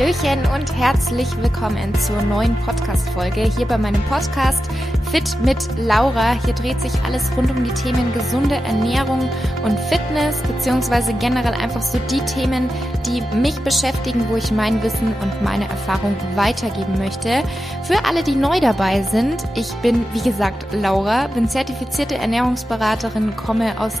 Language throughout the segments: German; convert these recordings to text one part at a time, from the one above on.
Hallöchen und herzlich willkommen zur neuen Podcast-Folge hier bei meinem Podcast Fit mit Laura. Hier dreht sich alles rund um die Themen gesunde Ernährung und Fitness, beziehungsweise generell einfach so die Themen, die mich beschäftigen, wo ich mein Wissen und meine Erfahrung weitergeben möchte. Für alle, die neu dabei sind, ich bin, wie gesagt, Laura, bin zertifizierte Ernährungsberaterin, komme aus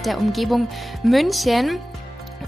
der Umgebung München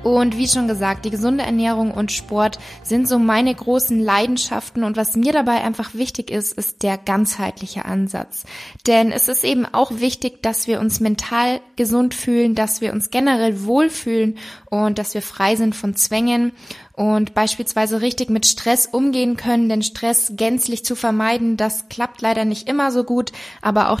und wie schon gesagt, die gesunde Ernährung und Sport sind so meine großen Leidenschaften. Und was mir dabei einfach wichtig ist, ist der ganzheitliche Ansatz. Denn es ist eben auch wichtig, dass wir uns mental gesund fühlen, dass wir uns generell wohlfühlen und dass wir frei sind von Zwängen und beispielsweise richtig mit Stress umgehen können, denn Stress gänzlich zu vermeiden, das klappt leider nicht immer so gut, aber auch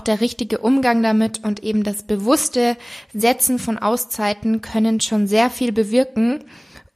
der richtige Umgang damit und eben das bewusste Setzen von Auszeiten können schon sehr viel bewirken.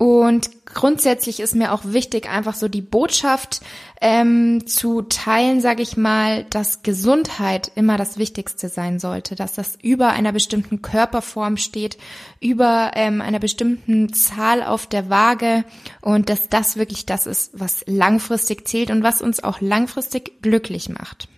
Und grundsätzlich ist mir auch wichtig, einfach so die Botschaft ähm, zu teilen, sage ich mal, dass Gesundheit immer das Wichtigste sein sollte, dass das über einer bestimmten Körperform steht, über ähm, einer bestimmten Zahl auf der Waage und dass das wirklich das ist, was langfristig zählt und was uns auch langfristig glücklich macht.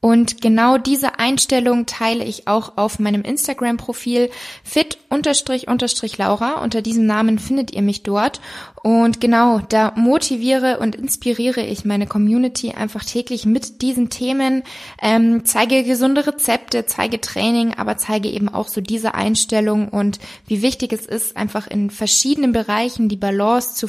Und genau diese Einstellung teile ich auch auf meinem Instagram-Profil fit-laura. Unter diesem Namen findet ihr mich dort. Und genau, da motiviere und inspiriere ich meine Community einfach täglich mit diesen Themen, ähm, zeige gesunde Rezepte, zeige Training, aber zeige eben auch so diese Einstellung und wie wichtig es ist, einfach in verschiedenen Bereichen die Balance zu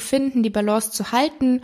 finden, die Balance zu halten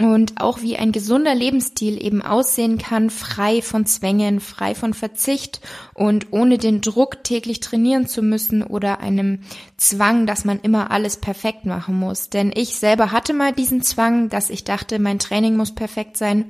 und auch wie ein gesunder Lebensstil eben aussehen kann, frei von Zwängen, frei von Verzicht und ohne den Druck täglich trainieren zu müssen oder einem Zwang, dass man immer alles perfekt machen muss. Denn ich selber hatte mal diesen Zwang, dass ich dachte, mein Training muss perfekt sein.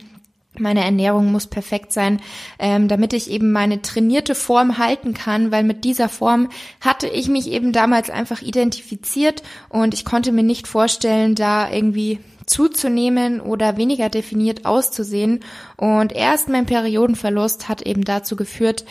Meine Ernährung muss perfekt sein, ähm, damit ich eben meine trainierte Form halten kann, weil mit dieser Form hatte ich mich eben damals einfach identifiziert und ich konnte mir nicht vorstellen, da irgendwie zuzunehmen oder weniger definiert auszusehen. Und erst mein Periodenverlust hat eben dazu geführt,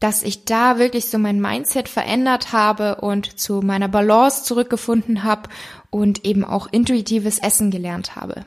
dass ich da wirklich so mein Mindset verändert habe und zu meiner Balance zurückgefunden habe und eben auch intuitives Essen gelernt habe.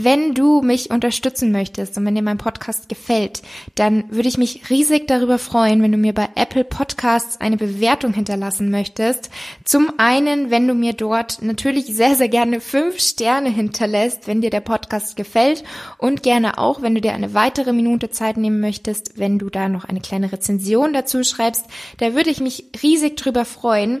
Wenn du mich unterstützen möchtest und wenn dir mein Podcast gefällt, dann würde ich mich riesig darüber freuen, wenn du mir bei Apple Podcasts eine Bewertung hinterlassen möchtest. Zum einen, wenn du mir dort natürlich sehr, sehr gerne fünf Sterne hinterlässt, wenn dir der Podcast gefällt und gerne auch, wenn du dir eine weitere Minute Zeit nehmen möchtest, wenn du da noch eine kleine Rezension dazu schreibst, da würde ich mich riesig drüber freuen.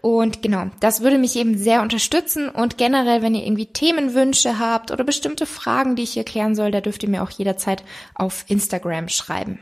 Und genau, das würde mich eben sehr unterstützen und generell, wenn ihr irgendwie Themenwünsche habt oder bestimmte bestimmte Fragen, die ich hier klären soll, da dürft ihr mir auch jederzeit auf Instagram schreiben.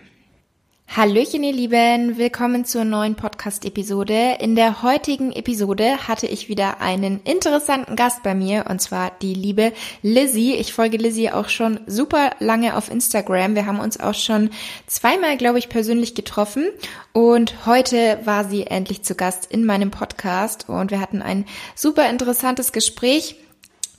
Hallöchen, ihr Lieben, willkommen zur neuen Podcast-Episode. In der heutigen Episode hatte ich wieder einen interessanten Gast bei mir, und zwar die liebe Lizzie. Ich folge Lizzie auch schon super lange auf Instagram. Wir haben uns auch schon zweimal, glaube ich, persönlich getroffen. Und heute war sie endlich zu Gast in meinem Podcast und wir hatten ein super interessantes Gespräch.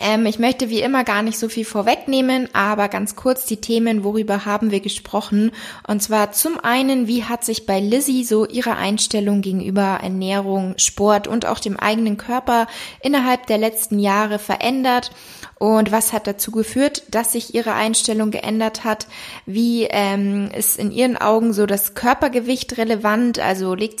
Ähm, ich möchte wie immer gar nicht so viel vorwegnehmen, aber ganz kurz die Themen, worüber haben wir gesprochen. Und zwar zum einen, wie hat sich bei Lizzie so ihre Einstellung gegenüber Ernährung, Sport und auch dem eigenen Körper innerhalb der letzten Jahre verändert? Und was hat dazu geführt, dass sich ihre Einstellung geändert hat? Wie ähm, ist in ihren Augen so das Körpergewicht relevant? Also legt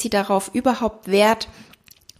sie darauf überhaupt Wert?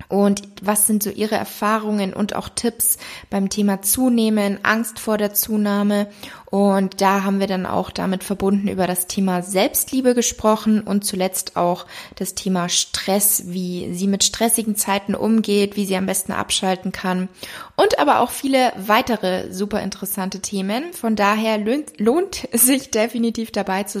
Und was sind so Ihre Erfahrungen und auch Tipps beim Thema Zunehmen, Angst vor der Zunahme? Und da haben wir dann auch damit verbunden über das Thema Selbstliebe gesprochen und zuletzt auch das Thema Stress, wie sie mit stressigen Zeiten umgeht, wie sie am besten abschalten kann und aber auch viele weitere super interessante Themen. Von daher lohnt, lohnt sich definitiv dabei zu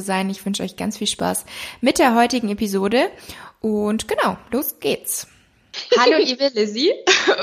sein. Ich wünsche euch ganz viel Spaß mit der heutigen Episode und genau, los geht's. Hallo liebe Lizzie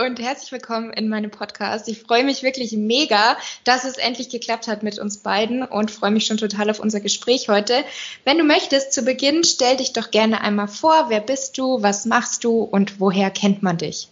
und herzlich willkommen in meinem Podcast. Ich freue mich wirklich mega, dass es endlich geklappt hat mit uns beiden und freue mich schon total auf unser Gespräch heute. Wenn du möchtest, zu Beginn stell dich doch gerne einmal vor. Wer bist du? Was machst du? Und woher kennt man dich?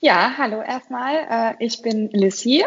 Ja, hallo erstmal. Äh, ich bin Lizzie.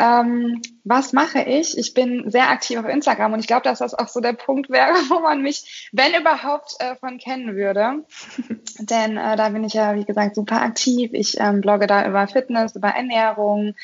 Ähm, was mache ich? Ich bin sehr aktiv auf Instagram und ich glaube, dass das auch so der Punkt wäre, wo man mich, wenn überhaupt, äh, von kennen würde. Denn äh, da bin ich ja, wie gesagt, super aktiv. Ich ähm, blogge da über Fitness, über Ernährung,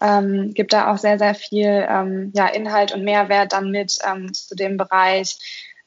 ähm, gibt da auch sehr, sehr viel ähm, ja, Inhalt und Mehrwert dann mit ähm, zu dem Bereich,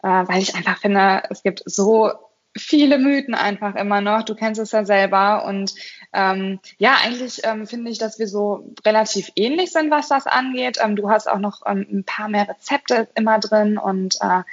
äh, weil ich einfach finde, es gibt so viele Mythen einfach immer noch. Du kennst es ja selber. Und ähm, ja, eigentlich ähm, finde ich, dass wir so relativ ähnlich sind, was das angeht. Ähm, du hast auch noch ähm, ein paar mehr Rezepte immer drin und äh,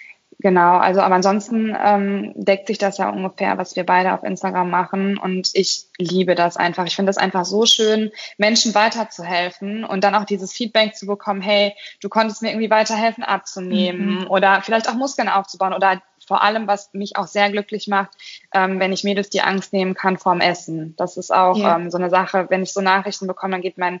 Genau, also aber ansonsten ähm, deckt sich das ja ungefähr, was wir beide auf Instagram machen. Und ich liebe das einfach. Ich finde das einfach so schön, Menschen weiterzuhelfen und dann auch dieses Feedback zu bekommen, hey, du konntest mir irgendwie weiterhelfen abzunehmen mhm. oder vielleicht auch Muskeln aufzubauen oder vor allem, was mich auch sehr glücklich macht, ähm, wenn ich Mädels die Angst nehmen kann vorm Essen. Das ist auch ja. ähm, so eine Sache, wenn ich so Nachrichten bekomme, dann geht mein,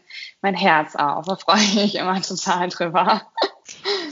mein Herz auf. Da freue ich mich immer total drüber.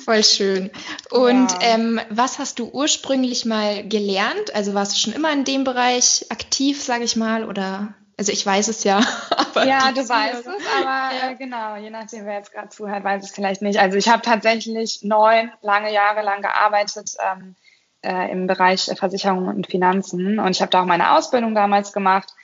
Voll schön. Und ja. ähm, was hast du ursprünglich mal gelernt? Also warst du schon immer in dem Bereich aktiv, sage ich mal, oder? Also ich weiß es ja. ja, du weißt es, aber ja. äh, genau, je nachdem, wer jetzt gerade zuhört, weiß es vielleicht nicht. Also ich habe tatsächlich neun lange Jahre lang gearbeitet ähm, äh, im Bereich Versicherung und Finanzen und ich habe da auch meine Ausbildung damals gemacht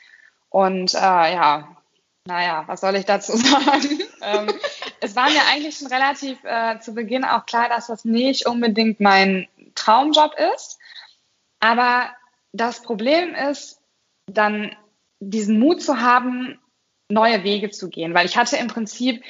und äh, ja, naja, was soll ich dazu sagen? ähm, es war mir eigentlich schon relativ äh, zu Beginn auch klar, dass das nicht unbedingt mein Traumjob ist. Aber das Problem ist, dann diesen Mut zu haben, neue Wege zu gehen. Weil ich hatte im Prinzip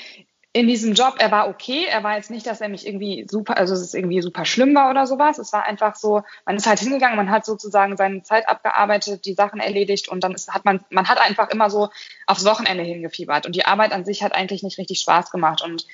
in diesem Job, er war okay, er war jetzt nicht, dass er mich irgendwie super, also es ist irgendwie super schlimm war oder sowas. Es war einfach so, man ist halt hingegangen, man hat sozusagen seine Zeit abgearbeitet, die Sachen erledigt und dann ist, hat man, man hat einfach immer so aufs Wochenende hingefiebert. Und die Arbeit an sich hat eigentlich nicht richtig Spaß gemacht. Und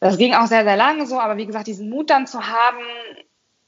das ging auch sehr, sehr lange so, aber wie gesagt, diesen Mut dann zu haben,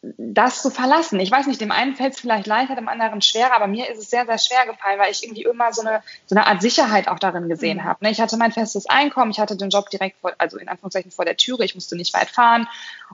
das zu verlassen. Ich weiß nicht, dem einen fällt es vielleicht leichter, dem anderen schwerer, aber mir ist es sehr, sehr schwer gefallen, weil ich irgendwie immer so eine, so eine Art Sicherheit auch darin gesehen mhm. habe. Ne? Ich hatte mein festes Einkommen, ich hatte den Job direkt vor, also in Anführungszeichen vor der Türe, ich musste nicht weit fahren.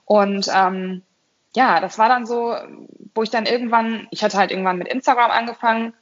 Und ähm, ja, das war dann so, wo ich dann irgendwann, ich hatte halt irgendwann mit Instagram angefangen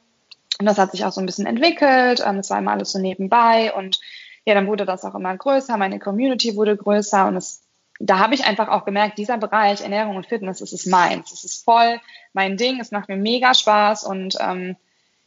und das hat sich auch so ein bisschen entwickelt. Ähm, es war immer alles so nebenbei und ja, dann wurde das auch immer größer, meine Community wurde größer und es da habe ich einfach auch gemerkt, dieser Bereich Ernährung und Fitness, das ist meins. Es ist voll mein Ding, es macht mir mega Spaß und ähm,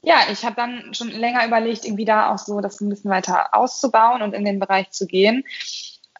ja, ich habe dann schon länger überlegt, irgendwie da auch so das ein bisschen weiter auszubauen und in den Bereich zu gehen.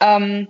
Ähm,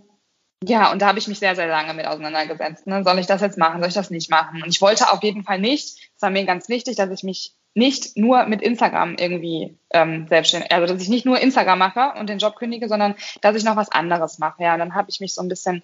ja, und da habe ich mich sehr, sehr lange mit auseinandergesetzt. Ne? Soll ich das jetzt machen? Soll ich das nicht machen? Und ich wollte auf jeden Fall nicht, es war mir ganz wichtig, dass ich mich nicht nur mit Instagram irgendwie ähm, selbstständig, also dass ich nicht nur Instagram mache und den Job kündige, sondern dass ich noch was anderes mache. Ja, und dann habe ich mich so ein bisschen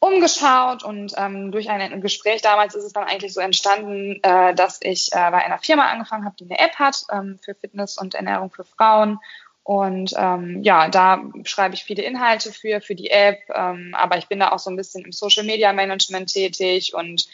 umgeschaut und ähm, durch ein Gespräch damals ist es dann eigentlich so entstanden, äh, dass ich äh, bei einer Firma angefangen habe, die eine App hat ähm, für Fitness und Ernährung für Frauen. Und ähm, ja, da schreibe ich viele Inhalte für, für die App, ähm, aber ich bin da auch so ein bisschen im Social Media Management tätig und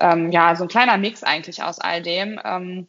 ähm, ja, so ein kleiner Mix eigentlich aus all dem. Ähm,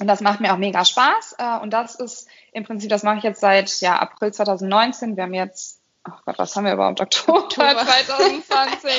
und das macht mir auch mega Spaß. Äh, und das ist im Prinzip, das mache ich jetzt seit ja, April 2019. Wir haben jetzt, ach oh Gott, was haben wir überhaupt? Oktober, Oktober. 2020.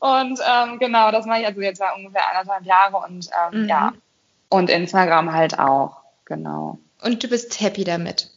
und ähm, genau, das mache ich also jetzt seit ungefähr anderthalb Jahre und ähm, mhm. ja. Und Instagram halt auch, genau. Und du bist happy damit?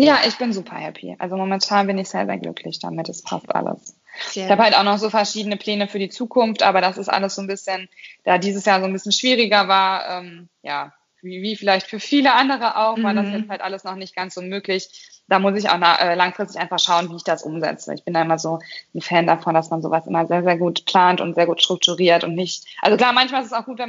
Ja, ich bin super happy. Also momentan bin ich sehr, sehr glücklich damit. Es passt alles. Sehr ich habe halt auch noch so verschiedene Pläne für die Zukunft, aber das ist alles so ein bisschen, da dieses Jahr so ein bisschen schwieriger war, ähm, ja, wie, wie vielleicht für viele andere auch, war das mhm. jetzt halt alles noch nicht ganz so möglich. Da muss ich auch äh, langfristig einfach schauen, wie ich das umsetze. Ich bin da immer so ein Fan davon, dass man sowas immer sehr, sehr gut plant und sehr gut strukturiert und nicht. Also klar, manchmal ist es auch gut, wenn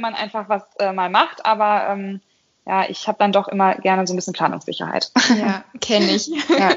man einfach was äh, mal macht, aber ähm, ja, ich habe dann doch immer gerne so ein bisschen Planungssicherheit. Ja, kenne ich. Ja.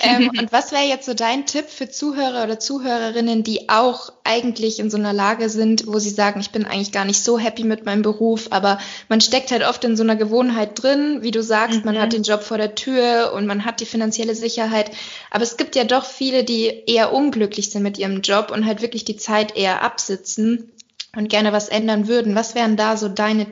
ähm, und was wäre jetzt so dein Tipp für Zuhörer oder Zuhörerinnen, die auch eigentlich in so einer Lage sind, wo sie sagen, ich bin eigentlich gar nicht so happy mit meinem Beruf, aber man steckt halt oft in so einer Gewohnheit drin, wie du sagst, mhm. man hat mhm. den Job vor der Tür und man hat die finanzielle Sicherheit. Aber es gibt ja doch viele, die eher unglücklich sind mit ihrem Job und halt wirklich die Zeit eher absitzen und gerne was ändern würden. Was wären da so deine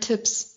Tipps?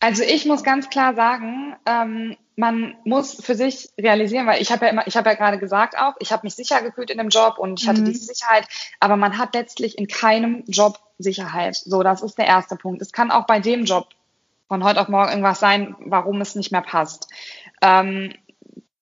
Also ich muss ganz klar sagen, ähm, man muss für sich realisieren, weil ich habe ja immer, ich habe ja gerade gesagt auch, ich habe mich sicher gefühlt in dem Job und ich hatte mhm. diese Sicherheit, aber man hat letztlich in keinem Job Sicherheit. So, das ist der erste Punkt. Es kann auch bei dem Job von heute auf morgen irgendwas sein, warum es nicht mehr passt. Ähm,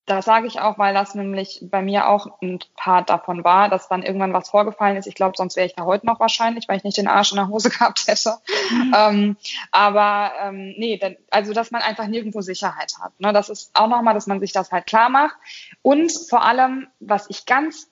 das sage ich auch, weil das nämlich bei mir auch ein Part davon war, dass dann irgendwann was vorgefallen ist. Ich glaube, sonst wäre ich da heute noch wahrscheinlich, weil ich nicht den Arsch in der Hose gehabt hätte. Mhm. Ähm, aber ähm, nee, denn, also dass man einfach nirgendwo Sicherheit hat. Ne? Das ist auch nochmal, dass man sich das halt klar macht. Und vor allem, was ich ganz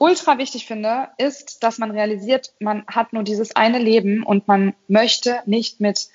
ultra wichtig finde, ist, dass man realisiert, man hat nur dieses eine Leben und man möchte nicht mit,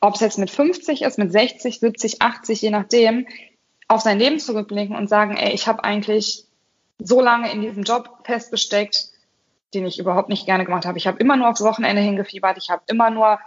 ob es jetzt mit 50 ist, mit 60, 70, 80, je nachdem, auf sein Leben zurückblicken und sagen, ey, ich habe eigentlich so lange in diesem Job festgesteckt, den ich überhaupt nicht gerne gemacht habe. Ich habe immer nur aufs Wochenende hingefiebert. Ich habe immer nur,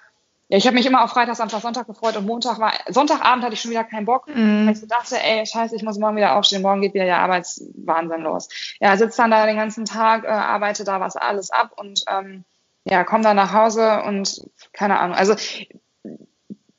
ja, ich habe mich immer auf Freitag, Samstag, Sonntag gefreut und Montag war, Sonntagabend hatte ich schon wieder keinen Bock. Mhm. Weil ich so dachte, ey, scheiße, ich muss morgen wieder aufstehen, morgen geht wieder der Arbeitswahnsinn los. Ja, sitze dann da den ganzen Tag, äh, arbeite da was alles ab und ähm, ja, komme dann nach Hause und keine Ahnung. Also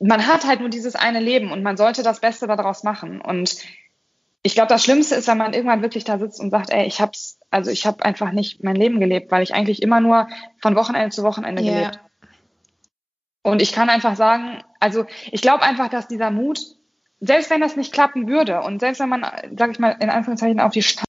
man hat halt nur dieses eine Leben und man sollte das Beste daraus machen. Und ich glaube, das Schlimmste ist, wenn man irgendwann wirklich da sitzt und sagt, ey, ich hab's, also ich habe einfach nicht mein Leben gelebt, weil ich eigentlich immer nur von Wochenende zu Wochenende yeah. gelebt. Und ich kann einfach sagen, also ich glaube einfach, dass dieser Mut, selbst wenn das nicht klappen würde und selbst wenn man, sag ich mal, in Anführungszeichen auf die Stadt,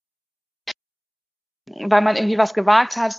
weil man irgendwie was gewagt hat,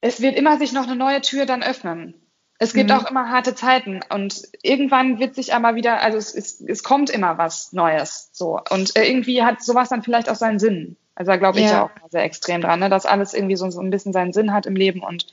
es wird immer sich noch eine neue Tür dann öffnen. Es gibt mhm. auch immer harte Zeiten und irgendwann wird sich aber wieder, also es, es, es kommt immer was Neues. So. Und äh, irgendwie hat sowas dann vielleicht auch seinen Sinn. Also da glaube ich ja. ja auch sehr extrem dran, ne? dass alles irgendwie so, so ein bisschen seinen Sinn hat im Leben. Und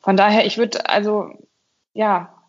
von daher, ich würde, also ja,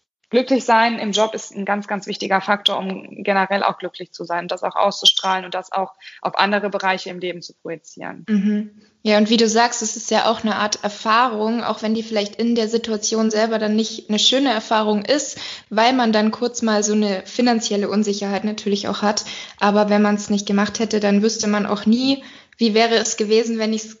glücklich sein im Job ist ein ganz, ganz wichtiger Faktor, um generell auch glücklich zu sein, das auch auszustrahlen und das auch auf andere Bereiche im Leben zu projizieren. Mhm. Ja, und wie du sagst, es ist ja auch eine Art Erfahrung, auch wenn die vielleicht in der Situation selber dann nicht eine schöne Erfahrung ist, weil man dann kurz mal so eine finanzielle Unsicherheit natürlich auch hat. Aber wenn man es nicht gemacht hätte, dann wüsste man auch nie, wie wäre es gewesen, wenn ich es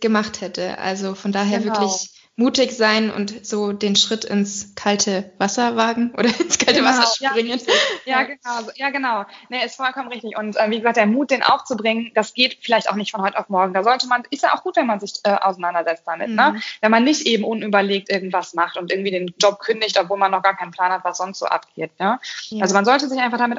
gemacht hätte. Also von daher genau. wirklich mutig sein und so den Schritt ins kalte Wasser wagen oder ins kalte genau, Wasser springen. Ja, ja, genau, ja genau. Nee, ist vollkommen richtig. Und äh, wie gesagt, der Mut, den aufzubringen, das geht vielleicht auch nicht von heute auf morgen. Da sollte man, ist ja auch gut, wenn man sich äh, auseinandersetzt damit, ne? mhm. ne? Wenn man nicht eben unüberlegt irgendwas macht und irgendwie den Job kündigt, obwohl man noch gar keinen Plan hat, was sonst so abgeht. Ne? Ja. Also man sollte sich einfach damit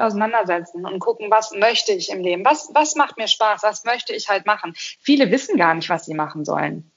auseinandersetzen und gucken, was möchte ich im Leben? Was, was macht mir Spaß? Was möchte ich halt machen? Viele wissen gar nicht, was sie machen sollen.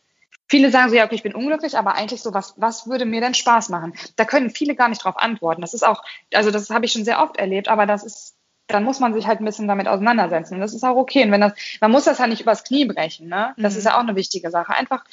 Viele sagen so, ja, okay, ich bin unglücklich, aber eigentlich so, was, was würde mir denn Spaß machen? Da können viele gar nicht drauf antworten. Das ist auch, also das habe ich schon sehr oft erlebt, aber das ist, dann muss man sich halt ein bisschen damit auseinandersetzen. Und das ist auch okay. Und wenn das, man muss das halt nicht übers Knie brechen, ne? Das mhm. ist ja auch eine wichtige Sache. Einfach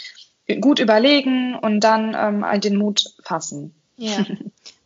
gut überlegen und dann ähm, halt den Mut fassen. Ja.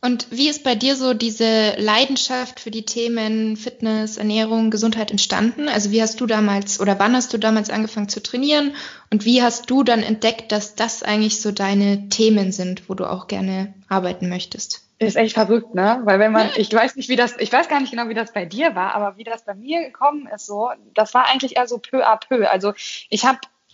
Und wie ist bei dir so diese Leidenschaft für die Themen Fitness, Ernährung, Gesundheit entstanden? Also wie hast du damals oder wann hast du damals angefangen zu trainieren und wie hast du dann entdeckt, dass das eigentlich so deine Themen sind, wo du auch gerne arbeiten möchtest? Ist echt verrückt, ne? Weil wenn man, ich weiß nicht, wie das, ich weiß gar nicht genau, wie das bei dir war, aber wie das bei mir gekommen ist, so, das war eigentlich eher so peu à peu. Also ich habe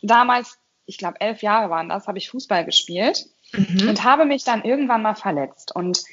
damals, ich glaube elf Jahre waren das, habe ich Fußball gespielt mhm. und habe mich dann irgendwann mal verletzt. Und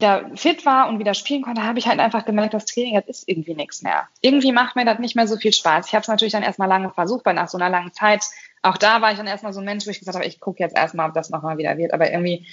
der fit war und wieder spielen konnte, habe ich halt einfach gemerkt, das Training jetzt ist irgendwie nichts mehr. Irgendwie macht mir das nicht mehr so viel Spaß. Ich habe es natürlich dann erstmal lange versucht, weil nach so einer langen Zeit, auch da war ich dann erstmal so ein Mensch, wo ich gesagt habe, ich gucke jetzt erstmal, ob das nochmal wieder wird. Aber irgendwie,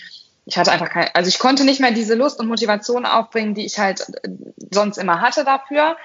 ich hatte einfach keine, also ich konnte nicht mehr diese Lust und Motivation aufbringen, die ich halt äh, sonst immer hatte dafür.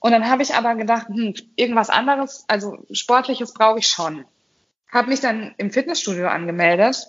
Und dann habe ich aber gedacht, hm, irgendwas anderes, also sportliches brauche ich schon habe mich dann im Fitnessstudio angemeldet.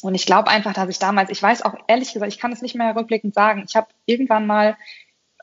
Und ich glaube einfach, dass ich damals, ich weiß auch ehrlich gesagt, ich kann es nicht mehr rückblickend sagen, ich habe irgendwann mal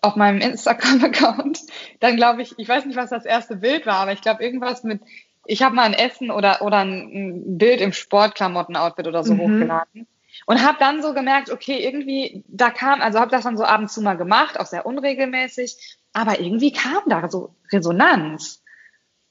auf meinem Instagram-Account, dann glaube ich, ich weiß nicht, was das erste Bild war, aber ich glaube irgendwas mit, ich habe mal ein Essen oder, oder ein Bild im Sportklamotten-Outfit oder so mhm. hochgeladen. Und habe dann so gemerkt, okay, irgendwie, da kam, also habe das dann so ab und zu mal gemacht, auch sehr unregelmäßig, aber irgendwie kam da so Resonanz.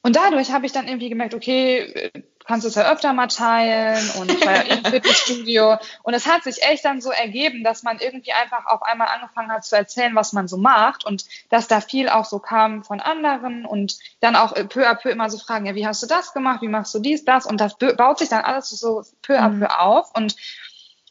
Und dadurch habe ich dann irgendwie gemerkt, okay, kannst du es ja öfter mal teilen und ich war ja im Fitnessstudio. Und es hat sich echt dann so ergeben, dass man irgendwie einfach auf einmal angefangen hat zu erzählen, was man so macht und dass da viel auch so kam von anderen und dann auch peu à peu immer so fragen, ja, wie hast du das gemacht, wie machst du dies, das und das baut sich dann alles so peu à peu mhm. auf und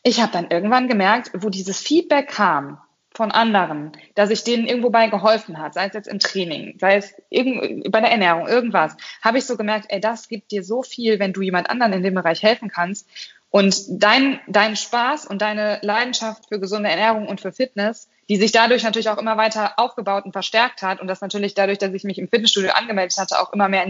ich habe dann irgendwann gemerkt, wo dieses Feedback kam, von anderen, dass ich denen irgendwo bei geholfen hat, sei es jetzt im Training, sei es bei der Ernährung, irgendwas, habe ich so gemerkt, ey, das gibt dir so viel, wenn du jemand anderen in dem Bereich helfen kannst. Und dein, dein Spaß und deine Leidenschaft für gesunde Ernährung und für Fitness, die sich dadurch natürlich auch immer weiter aufgebaut und verstärkt hat und das natürlich dadurch, dass ich mich im Fitnessstudio angemeldet hatte, auch immer mehr in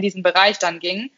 diesen Bereich dann ging,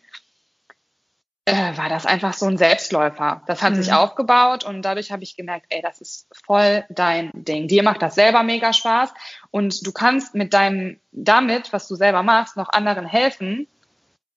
äh, war das einfach so ein Selbstläufer. Das hat mhm. sich aufgebaut und dadurch habe ich gemerkt, ey, das ist voll dein Ding. Dir macht das selber mega Spaß und du kannst mit deinem, damit, was du selber machst, noch anderen helfen.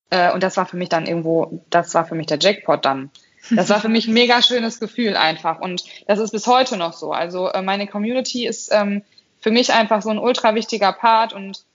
Äh, und das war für mich dann irgendwo, das war für mich der Jackpot dann. Das war für mich ein mega schönes Gefühl einfach. Und das ist bis heute noch so. Also äh, meine Community ist ähm, für mich einfach so ein ultra wichtiger Part und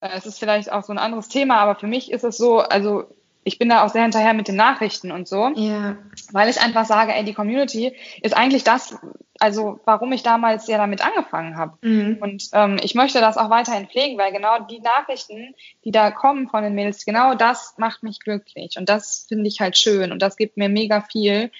äh, es ist vielleicht auch so ein anderes Thema, aber für mich ist es so, also ich bin da auch sehr hinterher mit den Nachrichten und so, ja. weil ich einfach sage, ey, die Community ist eigentlich das, also warum ich damals ja damit angefangen habe. Mhm. Und ähm, ich möchte das auch weiterhin pflegen, weil genau die Nachrichten, die da kommen von den Mädels, genau das macht mich glücklich und das finde ich halt schön und das gibt mir mega viel.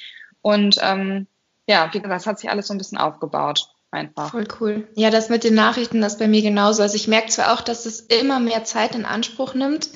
Und ähm, ja, wie gesagt, das hat sich alles so ein bisschen aufgebaut. Einfach. Voll cool. Ja, das mit den Nachrichten, das bei mir genauso. Also ich merke zwar auch, dass es immer mehr Zeit in Anspruch nimmt,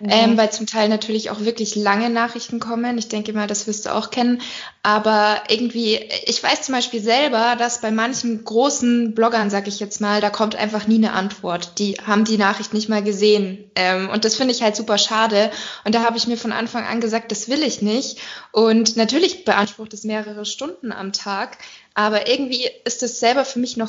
Mhm. Ähm, weil zum Teil natürlich auch wirklich lange Nachrichten kommen. Ich denke mal, das wirst du auch kennen. Aber irgendwie, ich weiß zum Beispiel selber, dass bei manchen großen Bloggern, sag ich jetzt mal, da kommt einfach nie eine Antwort. Die haben die Nachricht nicht mal gesehen. Ähm, und das finde ich halt super schade. Und da habe ich mir von Anfang an gesagt, das will ich nicht. Und natürlich beansprucht es mehrere Stunden am Tag. Aber irgendwie ist es selber für mich noch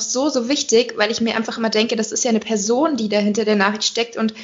so, so wichtig, weil ich mir einfach immer denke, das ist ja eine Person, die da hinter der Nachricht steckt und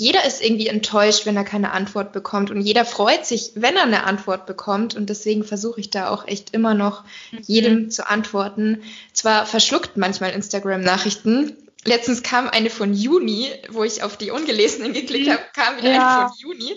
jeder ist irgendwie enttäuscht, wenn er keine Antwort bekommt und jeder freut sich, wenn er eine Antwort bekommt und deswegen versuche ich da auch echt immer noch mhm. jedem zu antworten. Zwar verschluckt manchmal Instagram-Nachrichten. Letztens kam eine von Juni, wo ich auf die ungelesenen geklickt habe, kam wieder ja. eine von Juni.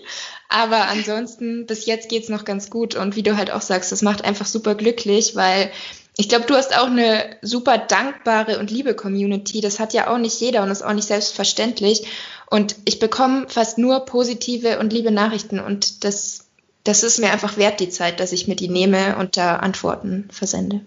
Aber ansonsten, bis jetzt geht's noch ganz gut und wie du halt auch sagst, das macht einfach super glücklich, weil ich glaube, du hast auch eine super dankbare und liebe Community. Das hat ja auch nicht jeder und ist auch nicht selbstverständlich. Und ich bekomme fast nur positive und liebe Nachrichten und das, das ist mir einfach wert, die Zeit, dass ich mir die nehme und da Antworten versende.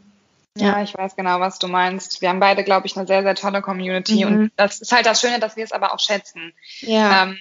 Ja, ich weiß genau, was du meinst. Wir haben beide, glaube ich, eine sehr, sehr tolle Community mhm. und das ist halt das Schöne, dass wir es aber auch schätzen. Ja. Ähm,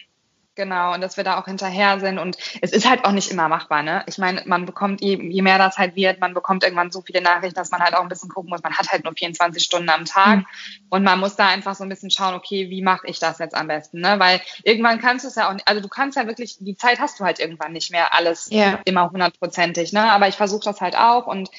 Genau, und dass wir da auch hinterher sind. Und es ist halt auch nicht immer machbar, ne? Ich meine, man bekommt, je, je mehr das halt wird, man bekommt irgendwann so viele Nachrichten, dass man halt auch ein bisschen gucken muss. Man hat halt nur 24 Stunden am Tag mhm. und man muss da einfach so ein bisschen schauen, okay, wie mache ich das jetzt am besten, ne? Weil irgendwann kannst du es ja auch nicht, also du kannst ja wirklich, die Zeit hast du halt irgendwann nicht mehr alles ja. immer hundertprozentig, ne? Aber ich versuche das halt auch und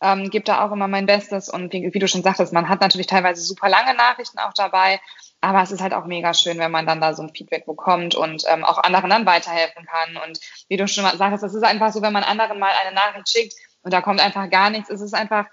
ähm, gebe da auch immer mein Bestes. Und wie, wie du schon sagtest, man hat natürlich teilweise super lange Nachrichten auch dabei. Aber es ist halt auch mega schön, wenn man dann da so ein Feedback bekommt und ähm, auch anderen dann weiterhelfen kann. Und wie du schon sagst, es ist einfach so, wenn man anderen mal eine Nachricht schickt und da kommt einfach gar nichts, ist es einfach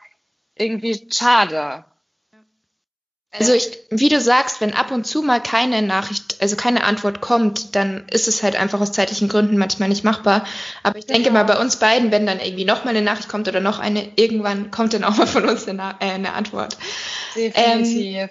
irgendwie schade. Also ich, wie du sagst, wenn ab und zu mal keine Nachricht, also keine Antwort kommt, dann ist es halt einfach aus zeitlichen Gründen manchmal nicht machbar. Aber ich denke genau. mal, bei uns beiden, wenn dann irgendwie noch mal eine Nachricht kommt oder noch eine, irgendwann kommt dann auch mal von uns eine, äh, eine Antwort. Definitiv. Ähm,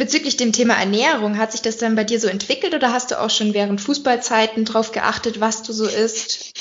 Bezüglich dem Thema Ernährung, hat sich das dann bei dir so entwickelt oder hast du auch schon während Fußballzeiten drauf geachtet, was du so isst?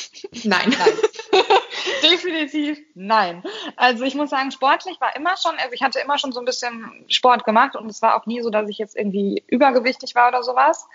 Nein. nein. Definitiv nein. Also ich muss sagen, sportlich war immer schon, also ich hatte immer schon so ein bisschen Sport gemacht und es war auch nie so, dass ich jetzt irgendwie übergewichtig war oder sowas.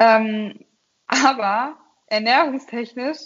Ähm, aber ernährungstechnisch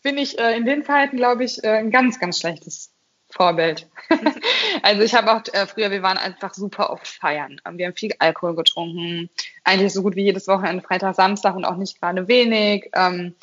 bin ich äh, in den Zeiten, glaube ich, äh, ein ganz, ganz schlechtes Vorbild. also ich habe auch äh, früher, wir waren einfach super oft feiern. Wir haben viel Alkohol getrunken, eigentlich so gut wie jedes Wochenende, Freitag, Samstag und auch nicht gerade wenig. Ähm,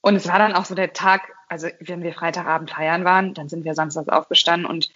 und es war dann auch so der Tag, also wenn wir Freitagabend feiern waren, dann sind wir samstags aufgestanden und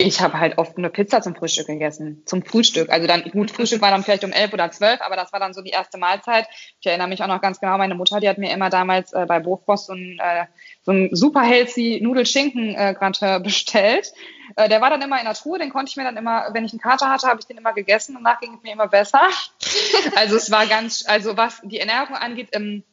ich habe halt oft eine Pizza zum Frühstück gegessen. Zum Frühstück. Also dann, gut, Frühstück war dann vielleicht um elf oder zwölf, aber das war dann so die erste Mahlzeit. Ich erinnere mich auch noch ganz genau, meine Mutter, die hat mir immer damals äh, bei Bofrost so ein, äh, so ein super healthy Nudelschinken äh, bestellt. Äh, der war dann immer in der Truhe, den konnte ich mir dann immer, wenn ich einen Kater hatte, habe ich den immer gegessen und danach ging es mir immer besser. also es war ganz, also was die Ernährung angeht, ähm,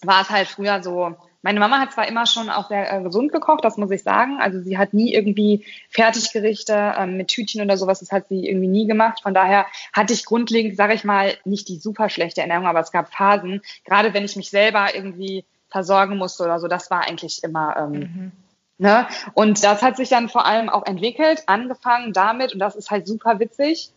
war es halt früher so, meine Mama hat zwar immer schon auch sehr äh, gesund gekocht, das muss ich sagen. Also sie hat nie irgendwie Fertiggerichte ähm, mit Tütchen oder sowas, das hat sie irgendwie nie gemacht. Von daher hatte ich grundlegend, sage ich mal, nicht die super schlechte Ernährung, aber es gab Phasen, gerade wenn ich mich selber irgendwie versorgen musste oder so, das war eigentlich immer. Ähm, mhm. Ne? Und das hat sich dann vor allem auch entwickelt, angefangen damit, und das ist halt super witzig,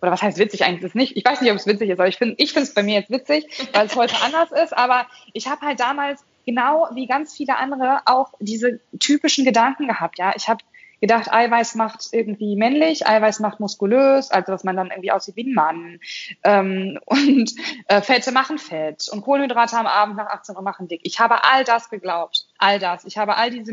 oder was heißt witzig eigentlich ist nicht, ich weiß nicht, ob es witzig ist, aber ich finde ich finde es bei mir jetzt witzig, weil es heute anders ist, aber ich habe halt damals genau wie ganz viele andere auch diese typischen Gedanken gehabt. Ja, ich habe gedacht, Eiweiß macht irgendwie männlich, Eiweiß macht muskulös, also dass man dann irgendwie aussieht wie ein Mann. Ähm, und äh, Fette machen Fett und Kohlenhydrate am Abend nach 18 Uhr machen dick. Ich habe all das geglaubt, all das. Ich habe all diese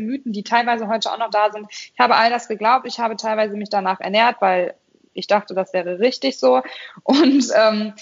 Mythen, die teilweise heute auch noch da sind, ich habe all das geglaubt. Ich habe teilweise mich danach ernährt, weil ich dachte, das wäre richtig so. Und ähm,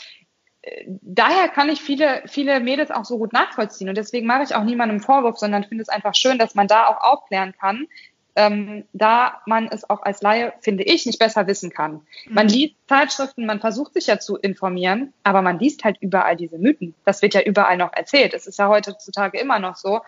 daher kann ich viele, viele Mädels auch so gut nachvollziehen. Und deswegen mache ich auch niemandem Vorwurf, sondern finde es einfach schön, dass man da auch aufklären kann, ähm, da man es auch als Laie, finde ich, nicht besser wissen kann. Mhm. Man liest Zeitschriften, man versucht sich ja zu informieren, aber man liest halt überall diese Mythen. Das wird ja überall noch erzählt. Es ist ja heutzutage immer noch so.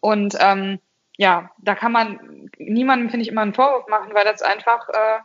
Und ähm, ja, da kann man niemandem, finde ich, immer einen Vorwurf machen, weil das einfach äh,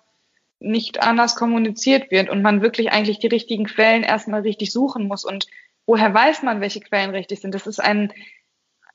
nicht anders kommuniziert wird und man wirklich eigentlich die richtigen Quellen erstmal richtig suchen muss. Und woher weiß man, welche Quellen richtig sind? Das ist ein,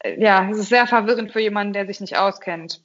äh, ja, das ist sehr verwirrend für jemanden, der sich nicht auskennt.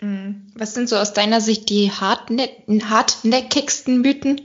Mhm. Was sind so aus deiner Sicht die hartnäckigsten Mythen?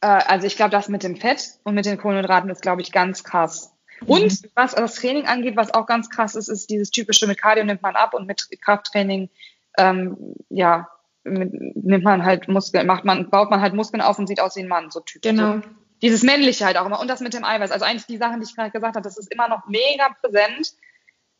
Äh, also ich glaube, das mit dem Fett und mit den Kohlenhydraten ist, glaube ich, ganz krass. Und mhm. was das Training angeht, was auch ganz krass ist, ist dieses typische mit Cardio nimmt man ab und mit Krafttraining ähm, ja, nimmt man halt Muskeln, macht man, baut man halt Muskeln auf und sieht aus wie ein Mann, so typisch. Genau. So. Dieses Männliche halt auch immer. Und das mit dem Eiweiß. Also eigentlich die Sachen, die ich gerade gesagt habe, das ist immer noch mega präsent.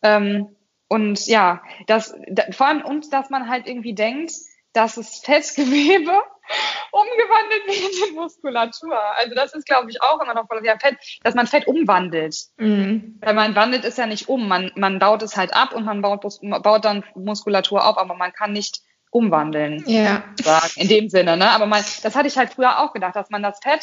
Ähm, und ja, das, da, vor allem, und dass man halt irgendwie denkt, dass es Fettgewebe umgewandelt wird in Muskulatur. Also das ist, glaube ich, auch immer noch voll, ja, Fett, dass man Fett umwandelt. Mhm. Weil man wandelt es ja nicht um, man, man baut es halt ab und man baut, baut dann Muskulatur auf, aber man kann nicht umwandeln. Ja. Sagen, in dem Sinne, ne? Aber man, das hatte ich halt früher auch gedacht, dass man das Fett,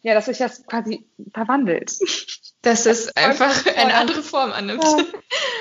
ja, dass sich das quasi verwandelt. Dass es einfach eine andere Form annimmt.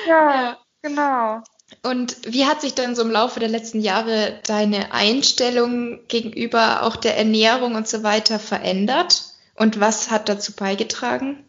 Ja, ja, genau. Und wie hat sich dann so im Laufe der letzten Jahre deine Einstellung gegenüber auch der Ernährung und so weiter verändert? Und was hat dazu beigetragen?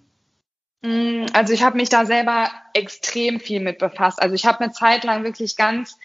Mm, also ich habe mich da selber extrem viel mit befasst. Also ich habe eine Zeit lang wirklich ganz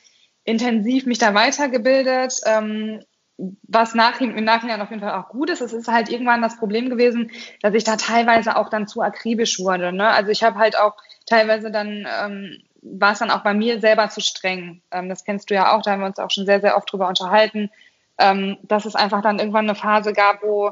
intensiv mich da weitergebildet, ähm, was nach, im Nachhinein auf jeden Fall auch gut ist. Es ist halt irgendwann das Problem gewesen, dass ich da teilweise auch dann zu akribisch wurde. Ne? Also ich habe halt auch teilweise dann, ähm, war es dann auch bei mir selber zu streng. Ähm, das kennst du ja auch, da haben wir uns auch schon sehr, sehr oft drüber unterhalten, ähm, dass es einfach dann irgendwann eine Phase gab, wo,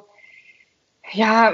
ja,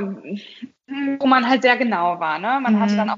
wo man halt sehr genau war. Ne? Man mhm. hatte dann auch,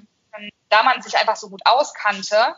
da man sich einfach so gut auskannte,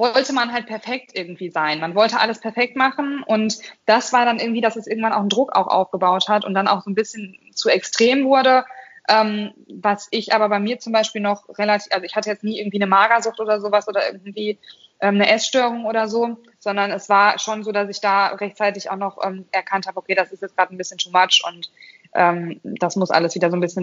wollte man halt perfekt irgendwie sein. Man wollte alles perfekt machen und das war dann irgendwie, dass es irgendwann auch einen Druck auch aufgebaut hat und dann auch so ein bisschen zu extrem wurde. Ähm, was ich aber bei mir zum Beispiel noch relativ, also ich hatte jetzt nie irgendwie eine Magersucht oder sowas oder irgendwie ähm, eine Essstörung oder so, sondern es war schon so, dass ich da rechtzeitig auch noch ähm, erkannt habe, okay, das ist jetzt gerade ein bisschen too much und ähm, das muss alles wieder so ein bisschen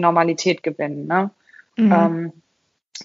Normalität gewinnen. Ne? Mhm.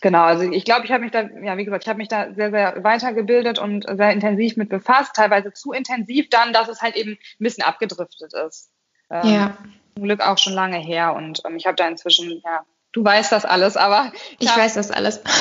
Genau, also ich glaube, ich habe mich da, ja, wie gesagt, ich habe mich da sehr, sehr weitergebildet und sehr intensiv mit befasst, teilweise zu intensiv dann, dass es halt eben ein bisschen abgedriftet ist. Ähm, ja. Zum Glück auch schon lange her und ähm, ich habe da inzwischen, ja, du weißt das alles, aber ich, ich weiß das alles.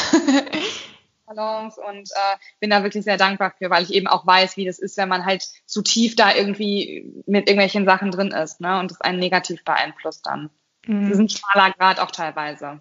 Balance und äh, bin da wirklich sehr dankbar für, weil ich eben auch weiß, wie das ist, wenn man halt zu tief da irgendwie mit irgendwelchen Sachen drin ist, ne, und das einen negativ beeinflusst dann. Mhm. Das ist ein schmaler Grad auch teilweise.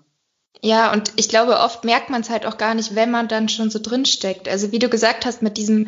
Ja, und ich glaube, oft merkt man es halt auch gar nicht, wenn man dann schon so drin steckt. Also wie du gesagt hast, mit diesem,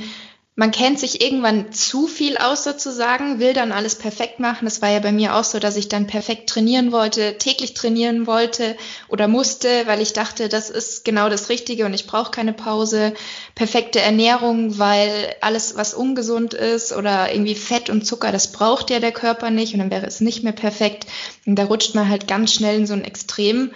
man kennt sich irgendwann zu viel aus sozusagen, will dann alles perfekt machen. Das war ja bei mir auch so, dass ich dann perfekt trainieren wollte, täglich trainieren wollte oder musste, weil ich dachte, das ist genau das Richtige und ich brauche keine Pause. Perfekte Ernährung, weil alles, was ungesund ist oder irgendwie Fett und Zucker, das braucht ja der Körper nicht und dann wäre es nicht mehr perfekt. Und da rutscht man halt ganz schnell in so ein Extrem.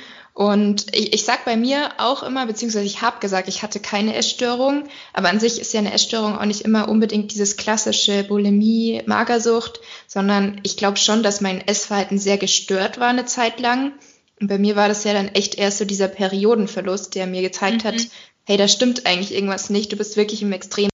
Und ich, ich sage bei mir auch immer, beziehungsweise ich habe gesagt, ich hatte keine Essstörung, aber an sich ist ja eine Essstörung auch nicht immer unbedingt dieses klassische Bulimie, Magersucht, sondern ich glaube schon, dass mein Essverhalten sehr gestört war eine Zeit lang. Und bei mir war das ja dann echt erst so dieser Periodenverlust, der mir gezeigt mhm. hat, hey, da stimmt eigentlich irgendwas nicht, du bist wirklich im Extrem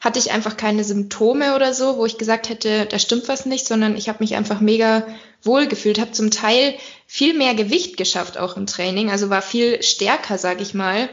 hatte ich einfach keine Symptome oder so, wo ich gesagt hätte, da stimmt was nicht, sondern ich habe mich einfach mega wohl gefühlt, habe zum Teil viel mehr Gewicht geschafft auch im Training, also war viel stärker, sag ich mal,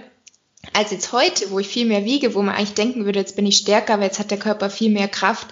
als jetzt heute, wo ich viel mehr wiege, wo man eigentlich denken würde, jetzt bin ich stärker, weil jetzt hat der Körper viel mehr Kraft.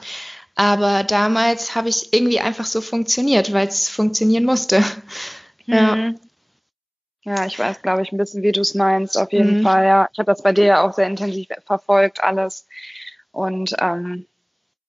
Aber damals habe ich irgendwie einfach so funktioniert, weil es funktionieren musste. Mhm. Ja. Ja, ich weiß, glaube ich, ein bisschen, wie du es meinst, auf jeden mhm. Fall. Ja, ich habe das bei dir ja auch sehr intensiv verfolgt, alles. Und ähm,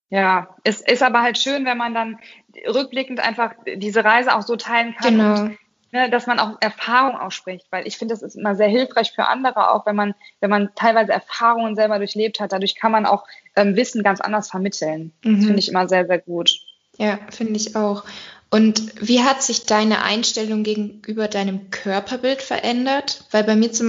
ja, es ist aber halt schön, wenn man dann rückblickend einfach diese Reise auch so teilen kann. Genau. Und, ne, dass man auch Erfahrung ausspricht, weil ich finde, das ist immer sehr hilfreich für andere, auch wenn man, wenn man teilweise Erfahrungen selber durchlebt hat. Dadurch kann man auch ähm, Wissen ganz anders vermitteln. Mhm. Das finde ich immer sehr, sehr gut. Ja, finde ich auch. Und wie hat sich deine Einstellung gegenüber deinem Körperbild verändert? Weil bei mir zum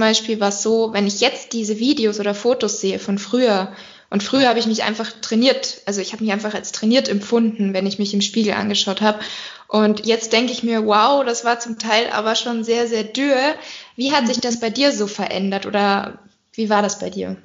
Beispiel war es so, wenn ich jetzt diese Videos oder Fotos sehe von früher, und früher habe ich mich einfach trainiert, also ich habe mich einfach als trainiert empfunden, wenn ich mich im Spiegel angeschaut habe. Und jetzt denke ich mir, wow, das war zum Teil aber schon sehr, sehr dürr. Wie hat sich das bei dir so verändert oder wie war das bei dir?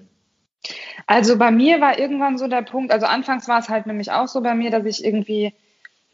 Also bei mir war irgendwann so der Punkt, also anfangs war es halt nämlich auch so bei mir, dass ich irgendwie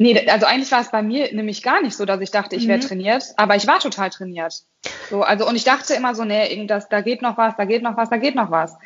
Nee, also eigentlich war es bei mir nämlich gar nicht so, dass ich dachte, ich wäre mhm. trainiert, aber ich war total trainiert. So, also und ich dachte immer so, nee, irgendwas, da geht noch was, da geht noch was, da geht noch was.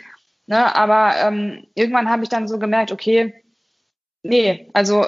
Ne, aber ähm, irgendwann habe ich dann so gemerkt, okay, nee, also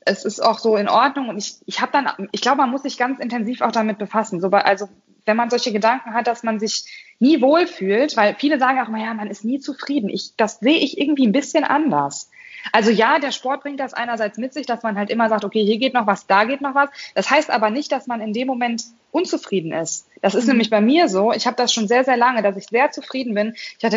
es ist auch so in Ordnung und ich, ich habe dann, ich glaube, man muss sich ganz intensiv auch damit befassen. So, also wenn man solche Gedanken hat, dass man sich nie wohlfühlt, weil viele sagen auch, naja, man ist nie zufrieden. Ich, das sehe ich irgendwie ein bisschen anders. Also ja, der Sport bringt das einerseits mit sich, dass man halt immer sagt, okay, hier geht noch was, da geht noch was. Das heißt aber nicht, dass man in dem Moment unzufrieden ist. Das ist mhm. nämlich bei mir so. Ich habe das schon sehr, sehr lange, dass ich sehr zufrieden bin. Ich hatte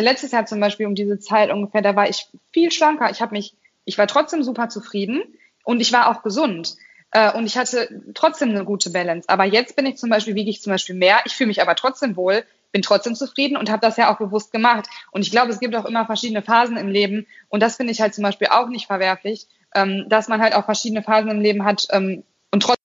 letztes Jahr zum Beispiel um diese Zeit ungefähr, da war ich viel schlanker. Ich habe mich, ich war trotzdem super zufrieden und ich war auch gesund. Äh, und ich hatte trotzdem eine gute Balance. Aber jetzt bin ich zum Beispiel, wiege ich zum Beispiel mehr. Ich fühle mich aber trotzdem wohl, bin trotzdem zufrieden und habe das ja auch bewusst gemacht. Und ich glaube, es gibt auch immer verschiedene Phasen im Leben und das finde ich halt zum Beispiel auch nicht verwerflich, ähm, dass man halt auch verschiedene Phasen im Leben hat ähm, und trotzdem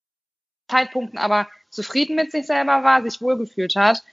Zeitpunkten aber zufrieden mit sich selber war, sich wohlgefühlt hat.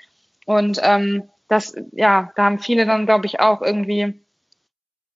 Und ähm, das, ja, da haben viele dann, glaube ich, auch irgendwie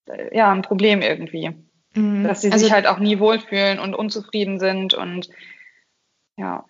äh, ja ein Problem irgendwie. Mhm. Dass sie also, sich halt auch nie wohlfühlen und unzufrieden sind und ja.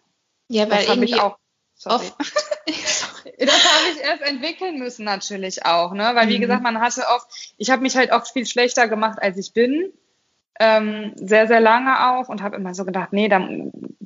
Ja, weil irgendwie auch oft das habe ich erst entwickeln müssen natürlich auch, ne? Weil wie mhm. gesagt, man hatte oft, ich habe mich halt oft viel schlechter gemacht, als ich bin. Ähm, sehr, sehr lange auch und habe immer so gedacht, nee, da,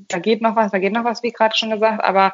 da geht noch was, da geht noch was, wie gerade schon gesagt, aber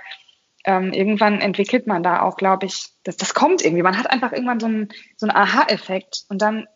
ähm, irgendwann entwickelt man da auch, glaube ich, das, das kommt irgendwie. Man hat einfach irgendwann so einen, so einen Aha-Effekt und dann,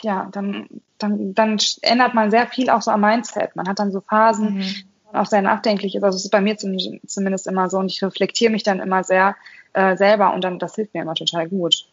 ja, dann, dann, dann ändert man sehr viel auch so am Mindset. Man hat dann so Phasen, mhm auch sehr nachdenklich ist. Also es ist bei mir zumindest immer so und ich reflektiere mich dann immer sehr äh, selber und dann das hilft mir immer total gut.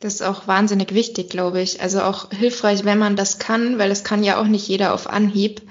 Das ist auch wahnsinnig wichtig, glaube ich. Also auch hilfreich, wenn man das kann, weil das kann ja auch nicht jeder auf Anhieb.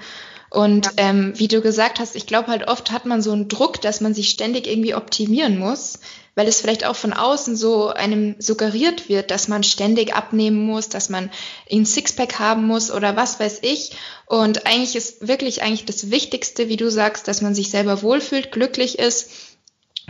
Und ja. ähm, wie du gesagt hast, ich glaube halt oft hat man so einen Druck, dass man sich ständig irgendwie optimieren muss, weil es vielleicht auch von außen so einem suggeriert wird, dass man ständig abnehmen muss, dass man ein Sixpack haben muss oder was weiß ich. Und eigentlich ist wirklich eigentlich das Wichtigste, wie du sagst, dass man sich selber wohlfühlt, glücklich ist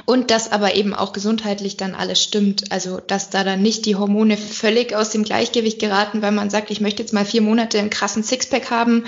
und dass aber eben auch gesundheitlich dann alles stimmt. Also, dass da dann nicht die Hormone völlig aus dem Gleichgewicht geraten, weil man sagt, ich möchte jetzt mal vier Monate einen krassen Sixpack haben,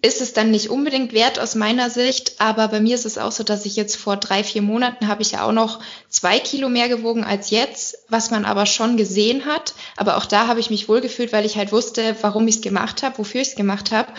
ist es dann nicht unbedingt wert aus meiner Sicht. Aber bei mir ist es auch so, dass ich jetzt vor drei, vier Monaten habe ich ja auch noch zwei Kilo mehr gewogen als jetzt, was man aber schon gesehen hat. Aber auch da habe ich mich wohlgefühlt, weil ich halt wusste, warum ich es gemacht habe, wofür ich es gemacht habe.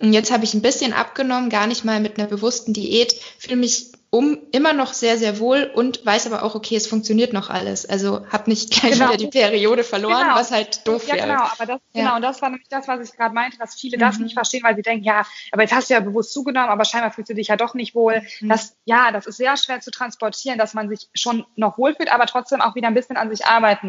Und jetzt habe ich ein bisschen abgenommen, gar nicht mal mit einer bewussten Diät, fühle mich um immer noch sehr, sehr wohl und weiß aber auch, okay, es funktioniert noch alles. Also habe nicht gleich genau. wieder die Periode verloren, genau. was halt doof ja, wäre. Genau, aber das, ja. genau, das war nämlich das, was ich gerade meinte, dass viele mhm. das nicht verstehen, weil sie denken, ja, aber jetzt hast du ja bewusst zugenommen, aber scheinbar fühlst du dich ja doch nicht wohl. Mhm. Das, ja, das ist sehr schwer zu transportieren, dass man sich schon noch wohlfühlt, aber trotzdem auch wieder ein bisschen an sich arbeiten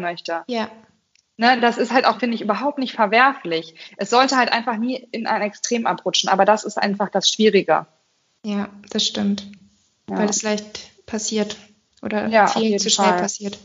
möchte. Ja. Ne, das ist halt auch, finde ich, überhaupt nicht verwerflich. Es sollte halt einfach nie in ein Extrem abrutschen, aber das ist einfach das Schwierige. Ja, das stimmt ja. weil es leicht passiert oder ja, viel zu schnell Fall. passiert.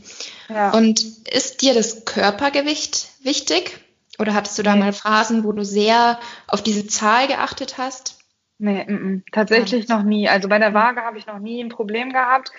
Ja. Und ist dir das Körpergewicht wichtig? Oder hattest du da nee. mal Phasen, wo du sehr auf diese Zahl geachtet hast? Nee, m -m, tatsächlich noch nie. Also bei der Waage habe ich noch nie ein Problem gehabt.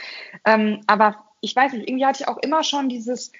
Ähm, aber ich weiß nicht, irgendwie hatte ich auch immer schon dieses,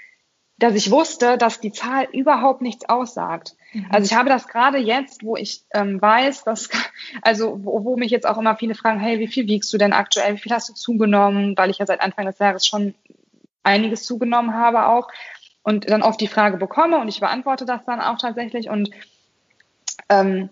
dass ich wusste, dass die Zahl überhaupt nichts aussagt. Mhm. Also ich habe das gerade jetzt, wo ich ähm, weiß, dass, also wo, wo mich jetzt auch immer viele fragen, hey, wie viel wiegst du denn aktuell, wie viel hast du zugenommen, weil ich ja seit Anfang des Jahres schon einiges zugenommen habe auch und dann oft die Frage bekomme und ich beantworte das dann auch tatsächlich und ähm,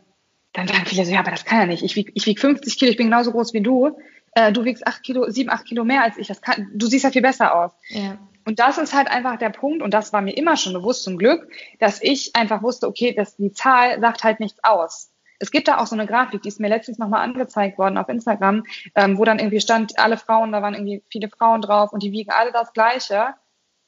dann sagen viele so, ja, aber das kann ja nicht. Ich wiege ich wieg 50 Kilo, ich bin genauso groß wie du. Äh, du wiegst 8 Kilo, 7, 8 Kilo mehr als ich. Das kann, du siehst ja viel besser aus. Ja. Und das ist halt einfach der Punkt, und das war mir immer schon bewusst zum Glück, dass ich einfach wusste, okay, dass die Zahl sagt halt nichts aus. Es gibt da auch so eine Grafik, die ist mir letztens nochmal angezeigt worden auf Instagram, ähm, wo dann irgendwie stand, alle Frauen, da waren irgendwie viele Frauen drauf und die wiegen alle das Gleiche,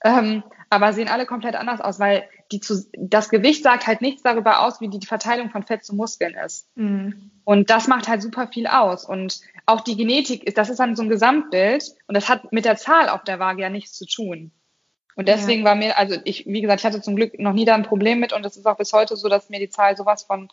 ähm, aber sehen alle komplett anders aus, weil die zu, das Gewicht sagt halt nichts darüber aus, wie die Verteilung von Fett zu Muskeln ist. Mhm. Und das macht halt super viel aus. Und auch die Genetik, ist, das ist dann so ein Gesamtbild und das hat mit der Zahl auf der Waage ja nichts zu tun. Und deswegen ja. war mir, also ich, wie gesagt, ich hatte zum Glück noch nie da ein Problem mit und es ist auch bis heute so, dass mir die Zahl sowas von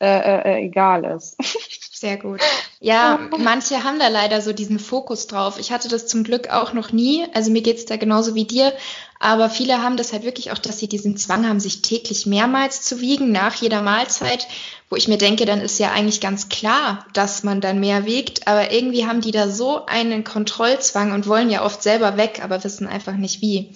äh, äh, egal ist. Sehr gut. Ja, manche haben da leider so diesen Fokus drauf. Ich hatte das zum Glück auch noch nie. Also mir geht's da genauso wie dir. Aber viele haben das halt wirklich auch, dass sie diesen Zwang haben, sich täglich mehrmals zu wiegen nach jeder Mahlzeit, wo ich mir denke, dann ist ja eigentlich ganz klar, dass man dann mehr wiegt. Aber irgendwie haben die da so einen Kontrollzwang und wollen ja oft selber weg, aber wissen einfach nicht wie.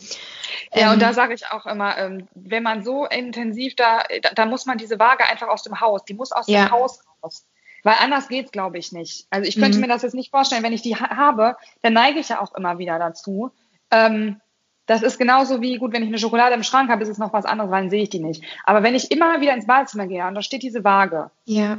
Ja, ähm, und da sage ich auch immer, ähm, wenn man so intensiv da, da, da, muss man diese Waage einfach aus dem Haus, die muss aus ja. dem Haus raus. Weil anders geht's, glaube ich, nicht. Also ich könnte mhm. mir das jetzt nicht vorstellen, wenn ich die ha habe, dann neige ich ja auch immer wieder dazu. Ähm, das ist genauso wie, gut, wenn ich eine Schokolade im Schrank habe, ist es noch was anderes, weil dann sehe ich die nicht. Aber wenn ich immer wieder ins Badezimmer gehe und da steht diese Waage, ja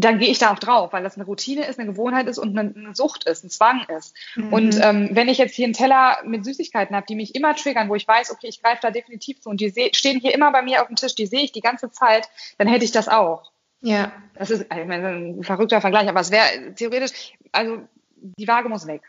dann gehe ich da auch drauf, weil das eine Routine ist, eine Gewohnheit ist und eine, eine Sucht ist, ein Zwang ist. Mhm. Und ähm, wenn ich jetzt hier einen Teller mit Süßigkeiten habe, die mich immer triggern, wo ich weiß, okay, ich greife da definitiv zu und die stehen hier immer bei mir auf dem Tisch, die sehe ich die ganze Zeit, dann hätte ich das auch. Ja. Das ist ich meine, ein verrückter Vergleich, aber es wäre theoretisch, also die Waage muss weg.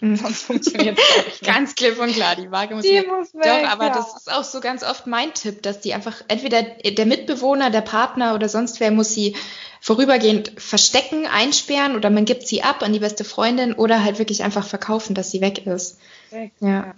Mhm. Sonst funktioniert es nicht. ganz klipp und klar, die Waage muss die weg. Muss weg. Doch, aber ja. das ist auch so ganz oft mein Tipp, dass die einfach entweder der Mitbewohner, der Partner oder sonst wer muss sie vorübergehend verstecken, einsperren oder man gibt sie ab an die beste Freundin oder halt wirklich einfach verkaufen, dass sie weg ist. Weg, ja.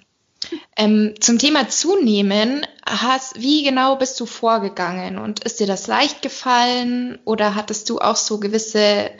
Ähm, zum Thema Zunehmen, hast, wie genau bist du vorgegangen und ist dir das leicht gefallen oder hattest du auch so gewisse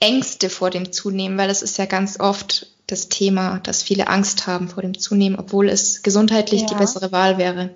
Ängste vor dem Zunehmen, weil das ist ja ganz oft das Thema, dass viele Angst haben vor dem Zunehmen, obwohl es gesundheitlich ja. die bessere Wahl wäre.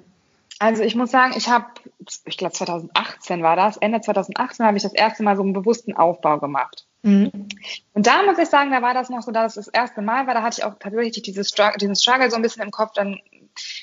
Also ich muss sagen, ich habe, ich glaube 2018 war das, Ende 2018 habe ich das erste Mal so einen bewussten Aufbau gemacht. Mhm. Und da muss ich sagen, da war das noch so, dass das erste Mal war, da hatte ich auch tatsächlich dieses Struggle, diesen Struggle so ein bisschen im Kopf, dann,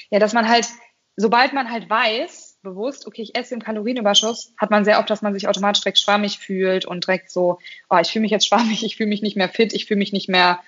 ja, dass man halt, sobald man halt weiß, bewusst, okay, ich esse im Kalorienüberschuss, hat man sehr oft, dass man sich automatisch direkt schwammig fühlt und direkt so, oh, ich fühle mich jetzt schwammig, ich fühle mich nicht mehr fit, ich fühle mich nicht mehr,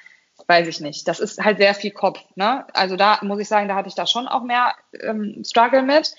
weiß ich nicht. Das ist halt sehr viel Kopf. Ne? Also da muss ich sagen, da hatte ich da schon auch mehr ähm, Struggle mit.